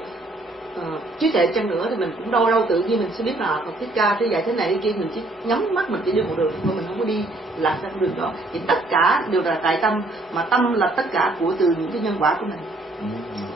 uh, trí tuệ chăng nữa thì mình cũng đâu đâu tự nhiên mình sẽ biết là Phật thích ca thế dạy thế này thế kia. Mình chỉ nhắm mắt mình chỉ đi một đường thôi mình không có đi lạc ra con đường đó. Thì tất cả đều là tại tâm mà tâm là tất cả của từ những cái nhân quả của mình. Ừ,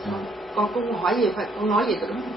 sao? con con hỏi gì phải con nói gì có đúng. không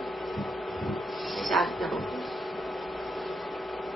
sao đâu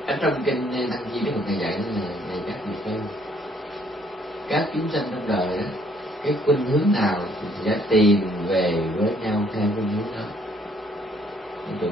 ở trong kinh eh, đăng chi đức thầy dạy là này các vị kheo các chúng sanh trong đời đó cái khuynh hướng nào thì sẽ tìm về với nhau theo khuynh hướng đó? Hiểu chưa?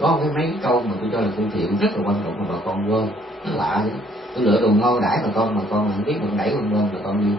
có cái mấy câu mà tôi cho là câu thiện rất là quan trọng mà bà con quên. Nó lạ vậy tôi lựa đồ ngon đãi bà con mà con mà không biết mình đẩy con quên bà con đi,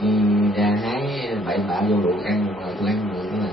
đi ra hái bậy bạ vô ruộng ăn mà tôi ăn được cái là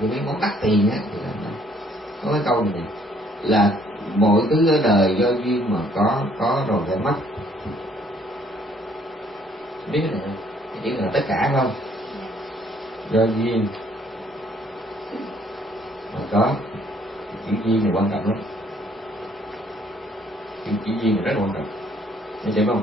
tôi mấy món đắt tiền á thì là có cái câu này là mọi thứ ở đời do duyên mà có có rồi phải mất. Biết là này cái là tất cả không? Do duyên mà có. Chữ duyên này quan trọng lắm. Chữ, chữ duyên này rất quan trọng. Nghe hiểu không?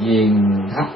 Duyên thấp.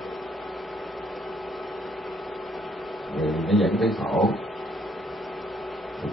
Thì nó dẫn tới khổ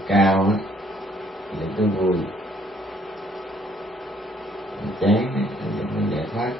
cao á thì tới vui. Rồi chán á dẫn tới giải thoát.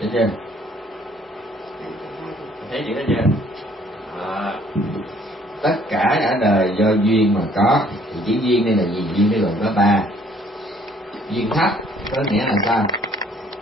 Thấy chưa? Thấy chữ đó chưa? À, tất cả ở đời do duyên mà có thì chữ duyên đây là gì? Duyên đây gồm có ba. Duyên thấp có nghĩa là sao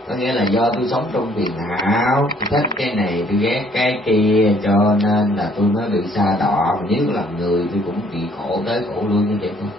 có nghĩa là do tôi sống trong phiền não. Tôi thích cái này tôi ghét cái kia cho nên là tôi mới bị xa đọa. Mà nếu là người tôi cũng bị khổ tới khổ lui như vậy thôi.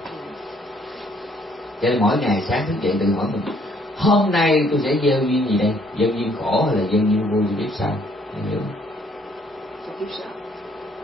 Cho nên mỗi ngày sáng thức dậy tự hỏi mình hôm nay tôi sẽ gieo duyên gì đây? Gieo duyên khổ hay là gieo duyên vui tôi biết sao Em hiểu không?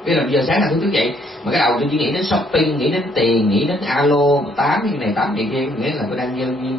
Biết là bây giờ sáng là tôi thức dậy mà cái đầu tôi chỉ nghĩ đến shopping nghĩ đến tiền nghĩ đến alo tám như này tám vậy kia nghĩa là tôi đang gieo duyên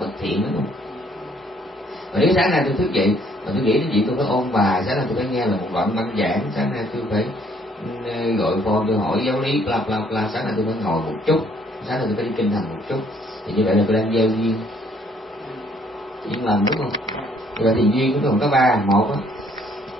bất thiện đúng không mà nếu sáng nay tôi thức dậy mà tôi nghĩ đến chuyện tôi phải ôn bài sáng nay tôi phải nghe là một đoạn băng giảng sáng nay tôi phải ừ, gọi phone tôi hỏi giáo lý bla bla bla sáng nay tôi phải ngồi một chút sáng nay tôi phải đi kinh thành một chút. Thì như vậy là tôi đang gieo duyên. Duyên lành đúng không? Như vậy thì duyên cũng còn có ba một á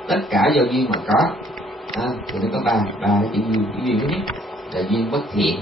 tất cả do duyên mà có à, thì nó có ba ba cái chữ duyên. Cái duyên thứ nhất là duyên bất thiện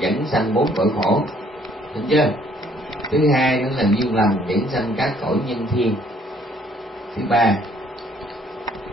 dẫn sanh bốn cõi khổ. Đúng chưa? Thứ hai nữa là duyên lành dẫn sanh các cõi nhân thiên. Thứ ba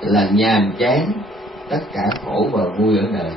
là nhàm chán tất cả khổ và vui ở đời.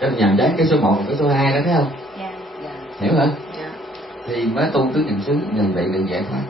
Trong nhàm chán cái số 1 và cái số 2 đó thấy không? Dạ dạ. Hiểu hả? Dạ. Thì mới tu tứ niệm xứ nhờ vậy được giải thoát.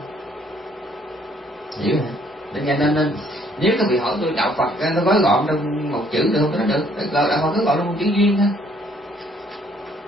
Hiểu hả? Nên nên nên, nếu các vị hỏi tôi đạo Phật nó gói gọn trong một chữ được không? Nói được. Đạo đạo Phật gói gọn trong một chữ duyên thôi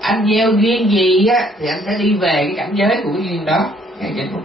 anh gieo duyên gì á, thì anh sẽ đi về cái cảnh giới của cái duyên đó. Nghe chưa không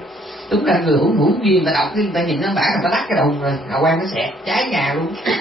đúng là người hữu hữu duyên ta đọc cái người ta nhìn nó bả người ta đắt cái đồng rồi, hào quang nó xẹt, trái nhà luôn.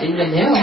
Thì mình hiểu không?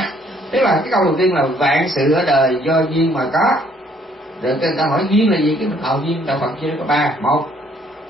Tức là cái câu đầu tiên là vạn sự ở đời do duyên mà có. Rồi người ta hỏi duyên là gì? Cái mình hậu duyên đạo phật chia ra có ba. Một,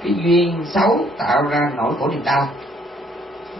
cái duyên xấu tạo ra nỗi khổ niềm đau.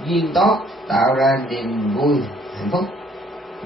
Duyên tốt tạo ra niềm vui, hạnh phúc,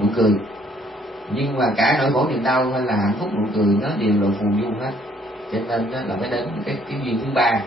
nụ cười nhưng mà cả nỗi khổ niềm đau hay là hạnh phúc nụ cười nó đều là phù du hết. Cho nên đó là phải đến cái cái duyên thứ ba.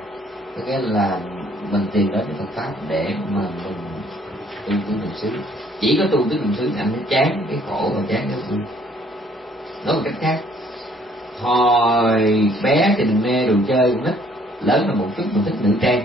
Có nghĩa là mình tìm đến cái Phật pháp để mà mình tu tứ niệm xứ. Chỉ có tu tứ niệm xứ anh mới chán cái khổ và chán cái vui. Nói một cách khác, hồi bé thì mình mê đồ chơi con nít lớn là một chút mình thích nữ trang.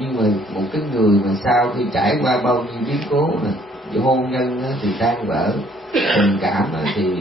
Nhưng mà một cái người mà sau khi trải qua bao nhiêu biến cố nè hôn nhân thì tan vỡ tình cảm thì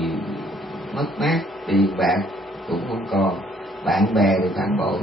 mất mát, tiền bạc cũng không còn. Bạn bè thì phản bội.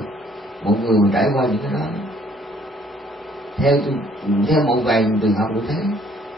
Một người mà trải qua những cái đó, theo theo một vài trường hợp cũng thế.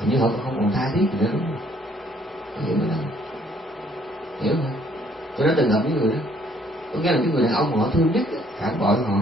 Hình như họ không còn tha thiết gì nữa, đúng không? Có hiểu không? hiểu không tôi đã từng gặp những người đó. Có nghĩa là cái người đàn ông mà họ thương nhất phản bội họ.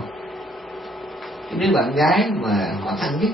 Cái đứa bạn gái mà họ thân nhất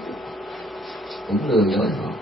cũng lừa dối họ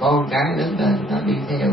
con cái lớn lên nó đi theo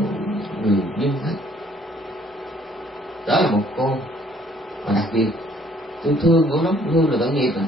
người dưng hết. Đó là một cô mà đặc biệt tôi thương của lắm thương là tội nghiệp à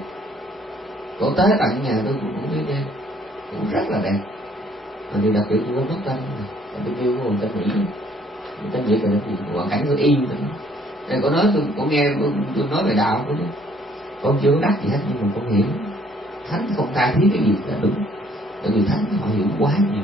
cổ tới tận nhà tôi cũng cũng biết cũng rất là đẹp. Mà điều đặc biệt tôi nó mất tâm, rồi tôi kêu của người ta nghĩ người ta nghĩ là cái gì hoàn cảnh của yên rồi cô nói tôi có nghe tôi, nói về đạo của tôi con chưa đắc gì hết nhưng mà con hiểu thánh không tha thiết cái gì là đúng. Tại vì thánh họ hiểu quá nhiều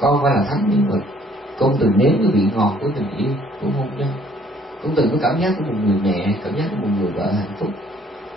con phải là thánh nhân vật. Con từng nếm cái vị ngọt của tình yêu của hôn nhân cũng từng có cảm giác của một người mẹ, cảm giác của một người vợ hạnh phúc.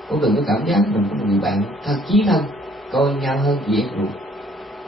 Cũng từng có cảm giác mình có một người bạn thân chí thân, coi nhau hơn chị em ruột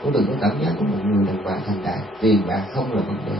cũng từng có cảm giác của một người đàn bà thành đạt, tiền bạc không là vấn đề.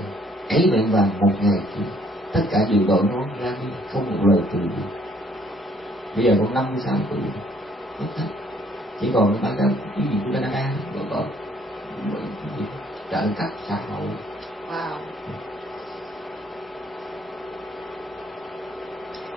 Ấy bạn vàng một ngày kia tất cả đều đổi nó ra đi, không một lời từ biệt. Bây giờ con năm mươi sáu tuổi, mất hết. Chỉ còn bán cái cái gì của Canada gọi gọi trợ cấp xã hội wow.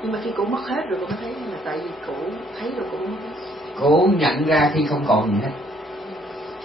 Nhưng mà khi cổ mất hết rồi mới thấy là tại vì cổ thấy rồi hết. Cố nhận ra khi không còn gì hết.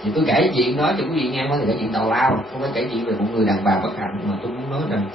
Thì tôi kể chuyện đó cho quý vị nghe thôi thì kể chuyện tào lao. Không phải kể chuyện về một người đàn bà bất hạnh mà tôi muốn nói rằng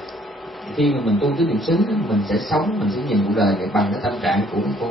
khi mà mình tu tứ niệm xứ mình sẽ sống mình sẽ nhìn cuộc đời này bằng cái tâm trạng của cô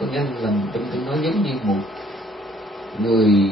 có nghĩa là tôi, tôi nói giống như một người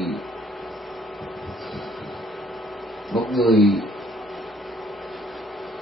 một người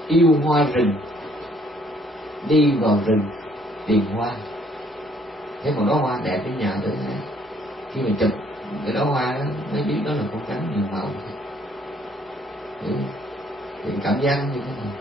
yêu hoa rừng, đi vào rừng tìm hoa. Thấy một đóa hoa đẹp đến nhà tới này khi mà chụp cái đóa hoa đó mới biết đó là con rắn nhiều màu. Thì cảm giác như thế nào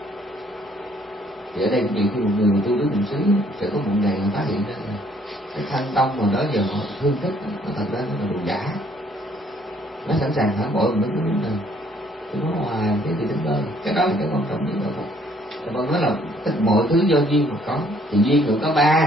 thì ở đây cũng nhiều khi một người mà tu đức niệm xứ, sẽ có một ngày họ phát hiện ra là cái thanh tông mà đó giờ họ thương thích, nó thật ra nó là đồ giả. Nó sẵn sàng phản bội mình, nó đúng là tôi nó hoài cái gì đến bơ cái đó là cái quan trọng nhất rồi. Phật. Thì Phật nói là tất mọi thứ do duyên mà có thì duyên cũng có ba.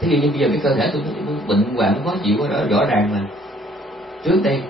Thế thì như bây giờ cái cơ thể tôi, nó bệnh hoạn khó chịu quá đó rõ ràng là trước đây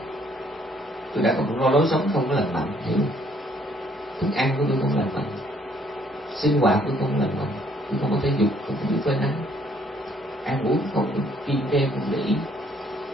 tôi đã có một lo lối sống không có lành mạnh hiểu không? thức ăn của tôi không lành mạnh sinh hoạt tôi không lành mạnh tôi không có thể dục không có biết phơi nắng ăn uống không kiêng kiên không để ý.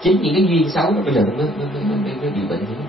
Chính những cái duyên xấu đó bây giờ nó mới mới mới, mới, mới bị bệnh như thế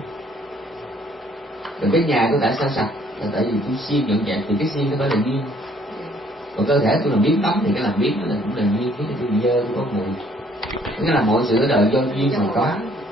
rồi cái nhà tôi tại sao sạch là tại vì tôi siêng dọn dẹp thì cái siêng nó phải là duyên còn cơ thể tôi làm biến tắm thì cái làm biến nó là cũng là duyên cái tôi bị dơ tôi có mùi. Nghĩa là mọi sự ở đời do duyên mà có.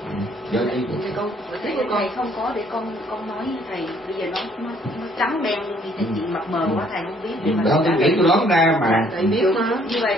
Ừ, do duyên. thì thì của con thầy không có để con con nói với thầy. Bây giờ nó nó, nó trắng đen luôn như thế Ừ. chuyện mập mờ quá thầy không biết. Nhưng mà không tôi nghĩ tôi đoán ra mà. Thầy biết như vậy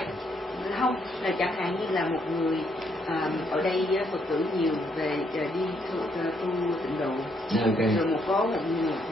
không là chẳng hạn như là một người à, ở đây phật tử nhiều về à, đi tu, à, tu tịnh độ ok rồi một có một,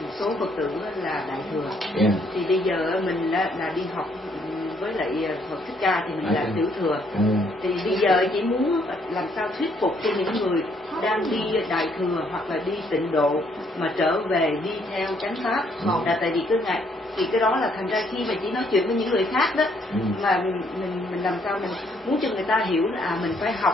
một số phật tử là đại thừa yeah. thì bây giờ mình là, là đi học ừ, với lại Phật Thích Ca thì mình À, là ừ. tiểu thừa ừ. thì bây giờ chỉ muốn làm sao thuyết phục cho những người đang đi đại thừa hoặc là đi tịnh độ mà trở về đi theo chánh pháp Không. là tại vì cứ ngại thì cái đó là thành ra khi mà chỉ nói chuyện với những người khác đó Ừ. mà mình mình mình làm sao mình muốn cho người ta hiểu là à, mình phải học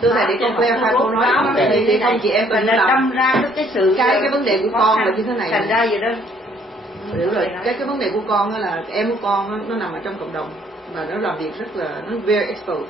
Tức là để con clarify rốt câu nói của để- chị, để- không chị em đừng là làm. đâm ra đó cái sự Cái- cái vấn đề của con là như thế này. Thành ra vậy đó. Hiểu rồi. Cái cái vấn đề của con á là em của con á, nó nằm ở trong cộng đồng và nó làm việc rất là nó very exposed.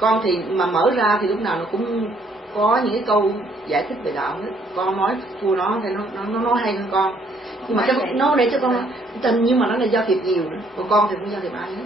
Con thì mà mở ra thì lúc nào nó cũng có những cái câu giải thích về đạo hết. Con nói thua nó thì nó nó nó nói hay hơn con nhưng mà cái vậy. nó để cho con tình nhưng mà nó là giao thiệp nhiều. Nữa còn con thì không giao thiệp ai hết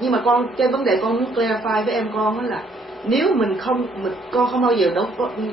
nhưng mà con cái vấn đề con muốn clarify với em con đó là nếu mình không mình con không bao giờ đấu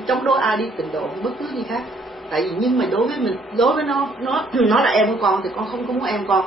chống đối ai đi tịnh độ bất cứ gì khác. Tại vì nhưng mà đối với mình đối với nó nó nó là em của con thì con không có muốn em con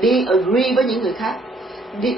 đi agree với những người khác. Đi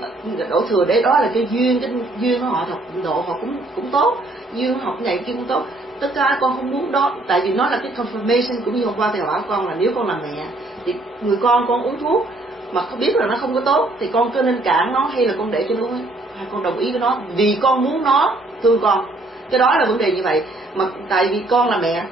đổ thừa để đó là cái duyên cái duyên của họ học độ họ cũng cũng tốt duyên học này kia cũng tốt tất cả con không muốn đó. Tại vì nó là cái confirmation cũng như hôm qua thầy bảo con là nếu con là mẹ thì người con con uống thuốc mà không biết là nó không có tốt thì con cứ nên cản nó hay là con để cho nó hay à, con đồng ý với nó. Vì con muốn nó thương con. Cái đó là vấn đề như vậy. Mà tại vì con là mẹ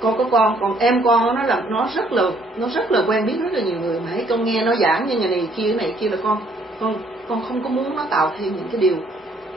con có con còn em con nó là nó rất là nó rất là quen biết rất là nhiều người. Mà hãy con nghe nó giảng như ngày này kia cái này kia là con con con không có muốn nó tạo thêm những cái điều.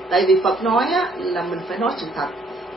Tại vì Phật nói á, là mình phải nói sự thật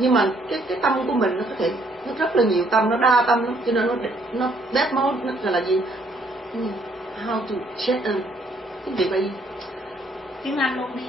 nhưng mà cái cái tâm của mình nó có thể nó rất là nhiều tâm nó đa tâm lắm. Cho nên nó nó dead mode nó gọi là gì? Ừ, how to check in. Cái việc gì tiếng Anh luôn đi.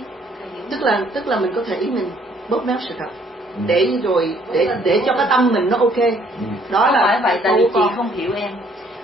Tức là tức là mình có thể mình bóp méo sự thật. Ừ. để rồi để để cho cái tâm mình nó ok. Ừ. đó không là phải vậy tại vì chị không hiểu em.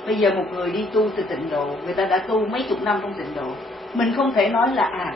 Bây giờ một người đi tu từ tịnh độ người ta đã tu mấy chục năm trong tịnh độ. Mình không thể nói là à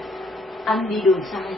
anh đi đường sai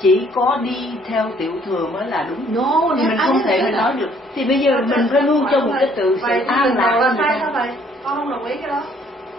chỉ có đi theo tiểu thừa mới là đúng. No thì mình không thể mình nói được. Thì bây giờ mình phải luôn cho một cái tự sự an lạc sao vậy. Con không đồng ý cái đó.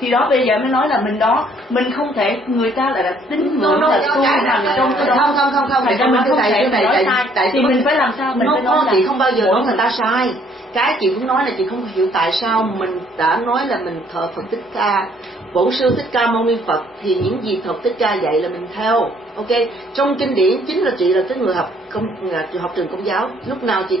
Thì đó bây giờ mới nói là mình đó mình không thể người ta lại là tính no, là tu nằm trong cái đó. Không không không không không mình không thể này nói sai. tại thì mình phải làm sao? Mình phải nói chị không bao giờ nói người ta sai. Cái chị cũng nói là chị không hiểu tại sao mình đã nói là mình thờ Phật Thích Ca bổn sư Thích Ca Mâu Ni Phật thì những gì Phật Thích Ca dạy là mình theo, ok? Trong kinh điển chính là chị là cái người học công à, học trường công giáo. Lúc nào chị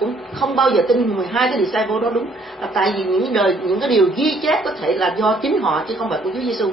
cũng không bao giờ tin 12 cái disciple đó đúng. Là tại vì những đời, những cái điều ghi chép có thể là do chính họ chứ không phải của Chúa Giêsu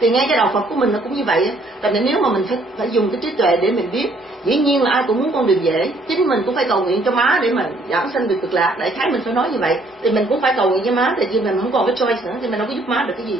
thì ngay cái đạo Phật của mình nó cũng như vậy tại vì nếu mà mình phải phải dùng cái trí tuệ để mình biết, dĩ nhiên là ai cũng muốn con đường dễ. Chính mình cũng phải cầu nguyện cho má để mà giảm sanh được cực lạc. Đại khái mình phải nói như vậy. Thì mình cũng phải cầu nguyện cho má, tại vì mình không còn cái choice nữa, thì mình đâu có giúp má được cái gì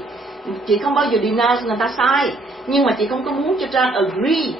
chị không bao giờ deny người ta sai. Nhưng mà chị không có muốn cho Trang agree.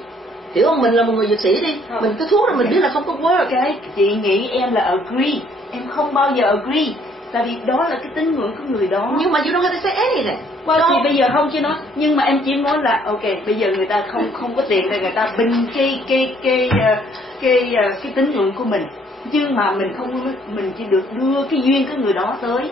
Hiểu không? Mình là một người dược sĩ đi. Không. mình cái thuốc là mình biết là không có work cái chị nghĩ em là agree. Em không bao giờ agree. Tại vì đó là cái tín ngưỡng của người đó. Nhưng mà you don't have to say anything. Well, Don't. thì bây giờ không chứ nói nhưng mà em chỉ nói là ok bây giờ người ta không không có tiền để người ta bình cái cái cái ờ, cái ờ, cái tín ngưỡng của mình. Nhưng mà mình không mình chỉ được đưa cái duyên cái người đó tới.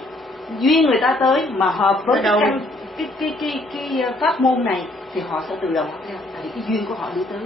Duyên người ta tới mà hợp với cái, đâu? Cái cái cái cái ờ, pháp môn này thì họ sẽ tự động học theo tại vì cái duyên của họ đưa tới.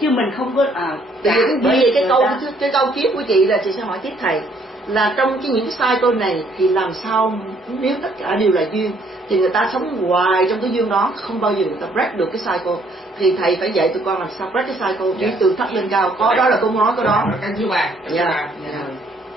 Chứ mình không có à Bởi vì, gạt bởi vì cái câu ta. cái câu tiếp của chị là chị sẽ hỏi tiếp thầy là trong cái những cái cycle này thì làm sao nếu tất cả đều là duyên thì người ta sống hoài trong cái duyên đó không bao giờ người ta break được cái cycle thì thầy phải dạy tụi con làm sao break cái cycle đi Dạ. từ thấp lên cao. Có đó là câu nói của đó. Cái thứ ba cái thứ Dạ, ba dạ.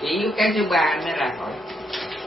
chỉ có cái thứ ba mới là hỏi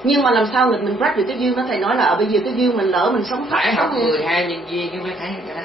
nhưng mà làm sao mình mình break được cái duyên đó? Thầy nói là ở bây giờ cái duyên mình lỡ mình sống phải học sống 12 nhân duyên cái mới thấy cái đó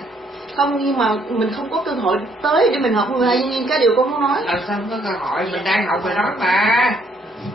không nhưng mà mình không có cơ hội tới để mình học người hay nhưng cái điều con muốn nói. Làm sao không có cơ hội? Mình đang học về đó mà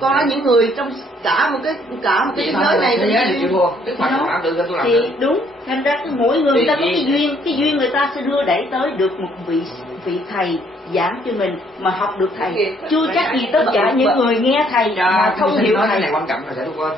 con nói những người trong cả một cái cả một cái thế giới này thế giới này chịu thua đức phật được tôi làm thì được. đúng thành ra cái mỗi người người ta có cái duyên. cái duyên người ta sẽ đưa đẩy tới được một vị vị thầy giảng cho mình mà học được thầy. Chưa chắc gì tất cả những người nghe thầy mà Dạ, không hiểu nói cái thầy. này quan trọng là sẽ đúng không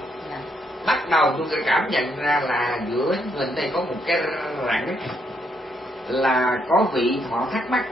bắt đầu tôi cảm nhận ra là giữa mình đây có một cái rặng là có vị họ thắc mắc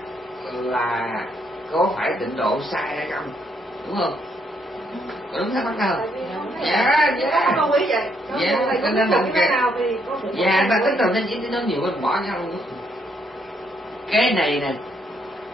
là có phải tịnh độ sai hay không đúng không? có đúng thắc mắc thấy dạ Dạ, dạ không đồng ý vậy. Dạ, cho có nên là cái- nào dạ ta tính đầu tiên chỉ nói nhiều mình bỏ nhau luôn. Cái này nè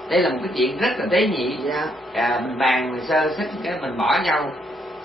đây là một cái chuyện rất là tế nhị. Dạ. À, mình bàn mình sơ xích cái mình bỏ nhau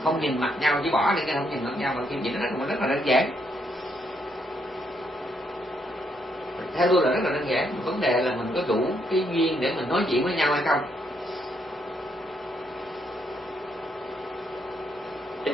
không nhìn mặt nhau chỉ bỏ đi cái không nhìn mặt nhau mà chuyện chuyện nó rất, rất là đơn giản. Theo tôi là rất là đơn giản. Vấn đề là mình có đủ cái duyên để mình nói chuyện với nhau hay không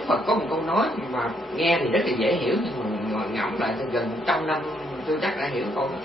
Phật có một câu nói mà nghe thì rất là dễ hiểu, nhưng mà ngẫm lại thì gần trăm năm tôi chắc đã hiểu câu đó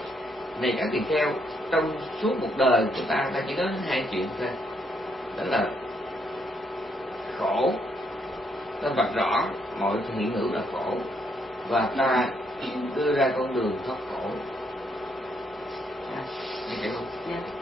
này các tỳ kheo, trong suốt một đời chúng ta ta chỉ nói đến hai chuyện thôi đó là khổ, ta vạch rõ mọi hiện hữu là khổ, và ta đưa ra con đường thoát khổ Nghe hiểu không? Dạ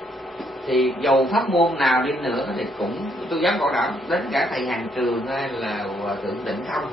thì dầu pháp môn nào đi nữa thì cũng tôi dám bảo đảm đến cả thầy hàng trường hay là thượng tịnh không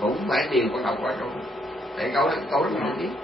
cũng phải đều có đọc qua câu đó. tại câu câu rất là nổi tiếng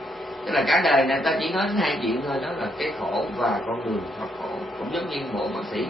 tức là cả đời này ta chỉ nói đến hai chuyện thôi đó là cái khổ và con đường thoát khổ. Cũng giống như bộ bác sĩ.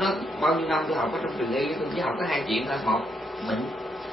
Nó bao nhiêu năm tôi học ở trong trường y tôi chỉ học có hai chuyện thôi một bệnh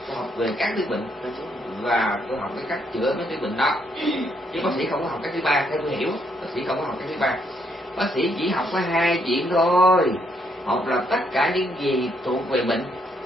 tôi học về các thứ bệnh và tôi học cái cách chữa mấy cái bệnh đó. Chứ bác sĩ không có học cái thứ ba theo tôi hiểu bác sĩ không có học cái thứ ba bác sĩ chỉ học có hai chuyện thôi. Một là tất cả những gì thuộc về bệnh,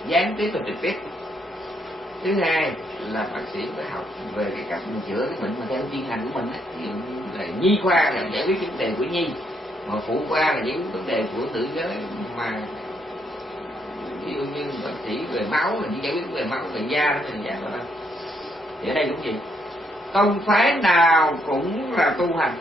gián tiếp và trực tiếp. Thứ hai là bác sĩ phải học về cái cách mình chữa cái bệnh mà theo chuyên ngành của mình á ví dụ như là nhi khoa là giải quyết vấn đề của nhi, mà phụ khoa là giải quyết vấn đề của nữ giới. Mà ví dụ như bác sĩ về máu là chỉ giải quyết về máu về da đó, mình dạng đó. Thì ở đây cũng gì tông phái nào cũng là tu hành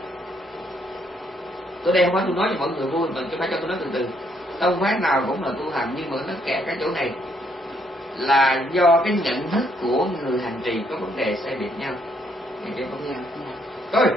tôi đây không phải tôi nói cho mọi người vui mà tôi phải cho tôi nói từ từ. Tông phái nào cũng là tu hành, nhưng mà nó kẹt cái chỗ này. Là do cái nhận thức của người hành trì có vấn đề sai biệt nhau. Nghe chưa? không dạ. tôi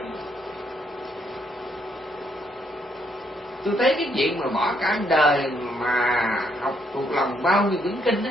tôi thấy cái chuyện mà bỏ cả đời mà học thuộc lòng bao nhiêu quyển kinh á.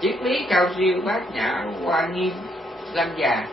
Triết lý cao siêu, bát nhã, hoa nghiêm lâm già.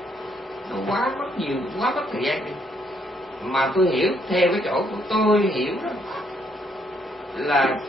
Nó quá mất nhiều, quá mất thời gian đi mà tôi hiểu theo cái chỗ của tôi hiểu đó là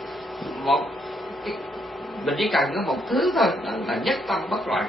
một cái, mình chỉ cần có một thứ thôi đó là nhất tâm bất loạn.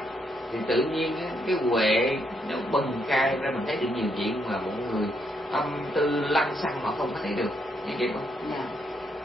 Thì tự nhiên cái huệ nó bừng khai ra mình thấy được nhiều chuyện mà mọi người tâm tư lăng xăng họ không có thấy được. Như vậy không Dạ,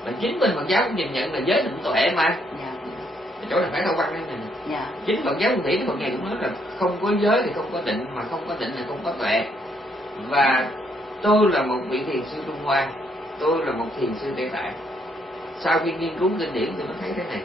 mà chính mình Phật giáo cũng nhìn nhận là giới định tuệ mà. Dạ, chỗ này phải thâu văn đây nè. Dạ, chính Phật giáo Nguyên Thủy Đức Phật ngài cũng nói là không có giới thì không có định mà không có định là không có tuệ. Và tôi là một vị thiền sư Trung Hoa. Tôi là một thiền sư Tây Tạng sau khi nghiên cứu kinh điển thì mới thấy thế này.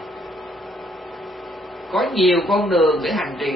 Có nhiều con đường để hành trì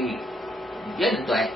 giới định tuệ.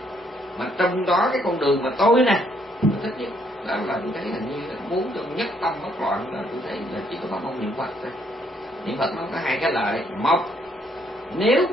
Mà trong đó cái con đường mà tôi nè tôi thích nhất đó là tôi thấy hình như là muốn cho nhất tâm bất loạn là tôi thấy là chỉ có pháp môn niệm Phật thôi. Niệm Phật nó có hai cái lợi. Một nếu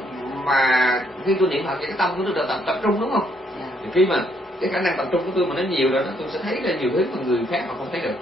mà khi tôi niệm Phật thì cái tâm của tôi được tập tập trung đúng không? Dạ, thì khi mà cái khả năng tập trung của tôi mà nó nhiều rồi đó, tôi sẽ thấy ra nhiều thứ mà người khác họ không thấy được.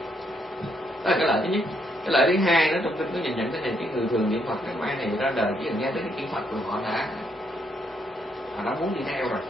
Đó là cái lợi thứ nhất. Cái lợi thứ hai nó trong kinh có nhìn nhận thế này cái người thường niệm Phật cái mai này ra đời chỉ cần nghe tới cái chữ Phật của họ đã họ đã muốn đi theo rồi.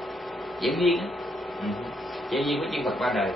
Dễ nhiên á. Ừ. dễ nhiên với chuyên Phật ba đời.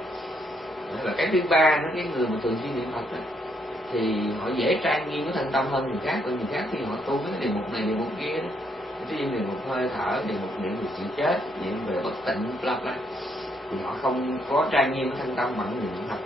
Và là cái thứ ba nó cái người mà thường xuyên niệm Phật đó thì họ dễ trang nghiêm cái thân tâm hơn người khác, bởi người khác khi họ tu với cái điều mục này, điều mục kia đó ví dụ niệm một hơi thở niệm một niệm về sự chết, niệm về bất tịnh, bla bla thì họ không có trang nghiêm cái thân tâm bằng người niệm Phật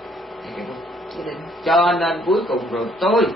cái định. Cho nên cuối cùng rồi tôi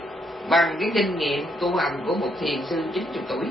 bằng cái kinh nghiệm tu hành của một thiền sư 90 tuổi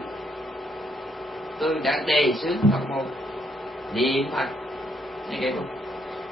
tôi đã đề xướng pháp môn. Niệm Phật. Nghe hiểu không?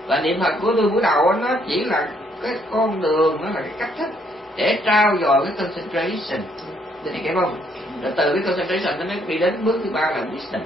và niệm Phật của tôi buổi đầu nó chỉ là cái con đường nó là cái cách thức để trao dồi cái concentration. Nghe hiểu không? rồi từ cái concentration nó mới đi đến bước thứ ba là wisdom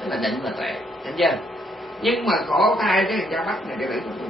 tức là định và tuệ. Thấy chưa nhưng mà khổ thay cái thằng cha bắt này để tử của tôi.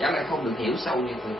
Cha lại không được hiểu sâu như tôi.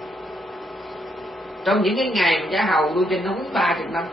Trong những cái ngày mà cha hầu tôi trên núi ba chục năm,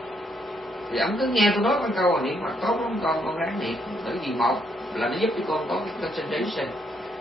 thì ông cứ nghe tôi nói con câu là niệm phật tốt lắm, con con ráng niệm. Bởi vì một là nó giúp cho con có cái concentration.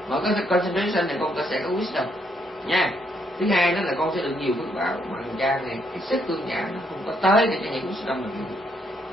Mà cái concentration này con sẽ có wisdom, nha. Thứ hai đó là con sẽ được nhiều phước báo. Mà thằng cha này, cái sức tương giả nó không có tới để cho những wisdom được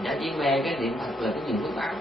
đã dạ, chỉ mê cái niệm phật là có nhiều phước báo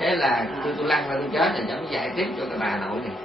thế là tôi tôi lăn ra tôi chết là chẳng dạy tiếp cho cái bà nội này.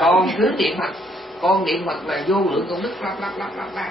Con cứ niệm phật, con niệm phật là vô lượng công đức, lắp lắp lắp lắp lắp.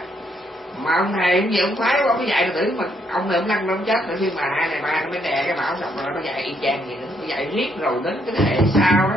Mà ông thầy cũng vậy ông phái ông mới dạy được tử mà ông này ông lăn ra ông chết rồi, khi mà hai này ba nó mới đè cái bảo xong rồi, nó dạy y chang gì nữa, nó dạy riết rồi đến cái thế hệ sau đó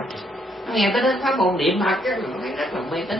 nó nghe tới đến pháp môn niệm phật á nó thấy rất là mê tín.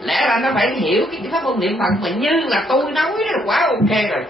Lẽ ra nó phải hiểu cái pháp môn niệm phật mà như là tôi nói là quá ok rồi.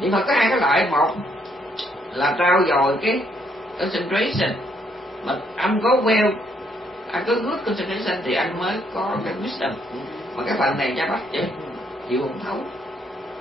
Niệm phật có hai cái loại, một là trao dồi cái concentration. Mà anh có well, anh có good concentration thì anh mới có cái wisdom. Mà cái phần này cha bắt chứ chịu không thấu.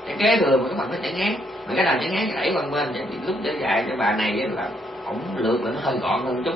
Cái kế thừa mà cái phần nó chạy ngán. Mà cái nào chạy ngán đẩy qua bên thì lúc để dạy cho bà này là ổng lượt là nó hơi gọn hơn chút.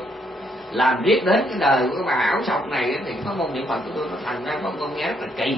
Làm riết đến cái đời của cái bà áo sọc này thì cái pháp môn niệm phật của tôi nó thành ra pháp môn nghe rất là kỳ.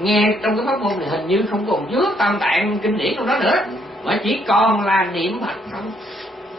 Nghe trong cái pháp môn này hình như không còn chứa tam tạng kinh điển trong đó nữa. Mà chỉ còn là niệm phật không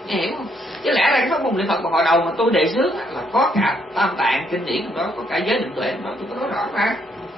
nghe hiểu. Không chứ lẽ ra cái pháp môn niệm phật mà hồi đầu mà tôi đề xướng là có cả tam tạng kinh điển trong đó có cả giới định tuệ đó tôi có nói rõ mà.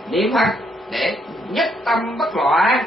Niệm phật để nhất tâm bất loạn.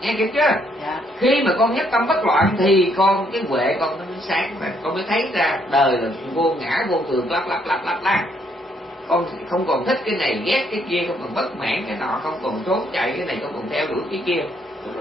Nghe kịp chưa? Dạ. Khi mà con nhất tâm bất loạn thì con cái huệ con nó mới sáng và con mới thấy ra đời là vô ngã vô thường lắp lắp lắp lắp lắp. Con không còn thích cái này ghét cái kia không còn bất mãn cái nọ không còn trốn chạy cái này không còn theo đuổi cái kia.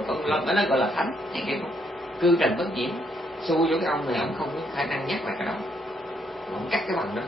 Con lên nó gọi là thánh. Nghe kịp không? Cư trần bất nhiễm xui với cái ông này ông không có khả năng nhắc lại cái đó. Ông cắt cái bằng đó.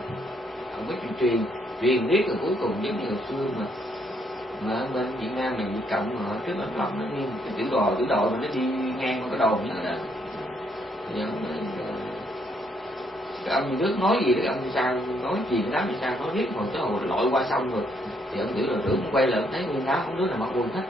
Ông mới truyền truyền truyền riết rồi cuối cùng giống như hồi xưa mà mà ở bên Việt Nam mình bị cộng mà trước anh lòng nó nguyên cái tiểu đồ, tiểu đội mà nó đi ngang qua cái đồn như đó. Thì ông ờ, cái ông nước nói gì đó ông sao, nói gì cái đám như sao, nói riết rồi tới hồi lội qua sông rồi. Thì ông tiểu đội trưởng quay lại thấy nguyên đám không đứa nào mặc quần hết.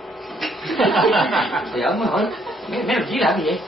Thì ông mới hỏi, mấy mấy đồng chí làm gì vậy?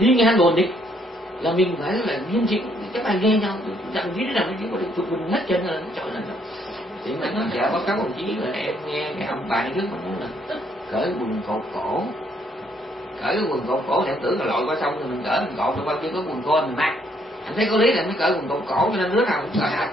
Đi nghe đồn đi. Là mình phải là nghiêm chỉnh, các bạn nghe nhau đồng chí đó đồng chí có được chụp mình hết trên rồi trời lên rồi thì mình nói dạ báo cáo đồng chí là em nghe cái ông bà này trước mình là cởi quần cột cổ. Cởi cái quần cột cổ thì em tưởng là lội qua sông thì mình cởi mình cột rồi bao nhiêu có quần con mình mặc. Anh thấy có lý là mới cởi quần cột cổ, cho nên đứa nào cũng cởi hết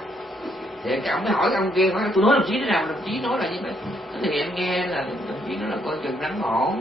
thì cái ông mới hỏi ông kia nói tôi nói đồng chí thế nào? Đồng chí nói là như vậy. Thì em nghe là đồng chí nói là coi chừng rắn hổ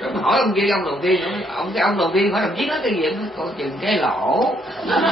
rồi hỏi ông kia ông đầu tiên ông, ông cái ông đầu tiên hỏi đồng chí nói cái gì coi chừng cái lỗ.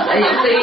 Tại vì ông đi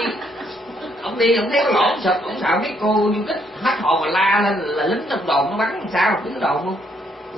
ông đi ông thấy cái lỗ sụp ông sợ mấy cô như kích hết hồn mà la lên là lính trong đồn nó bắn làm sao biết cái đồn không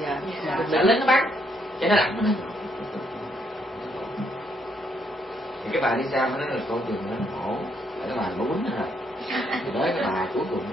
dạ. Dạ. Sợ lính nó bắn cho ổng nói thì cái bà đi xa mới nói là con chừng nó khổ cái bà nó quýnh rồi thì tới cái bà cuối cùng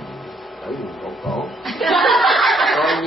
ở vùng cổ cổ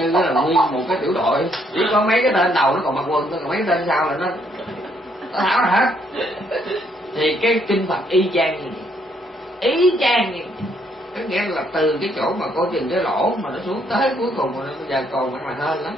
như là nguyên một cái tiểu đội. Chỉ có mấy cái tên đầu nó còn mặc quần thôi còn mấy cái tên sau là nó nó thảo rồi hả? Thì cái kinh phật y chang như vậy. Ý chang như vậy. Có nghĩa là từ cái chỗ mà coi chừng cái lỗ mà nó xuống tới cuối cùng mà nó giờ còn vẫn là hên lắm.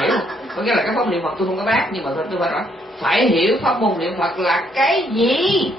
Hiểu có nghĩa là cái pháp niệm phật tôi không có bác nhưng mà tôi tôi phải nói. Phải hiểu pháp môn niệm phật là cái gì?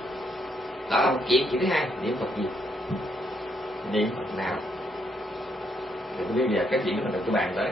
Đó là một chuyện chuyện thứ hai. Niệm phật gì? Niệm phật nào thì tôi bây giờ các chuyện mình đừng có bàn tới.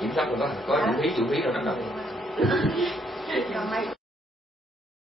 Kiểm soát rồi có có vũ khí vũ khí đâu đánh đâu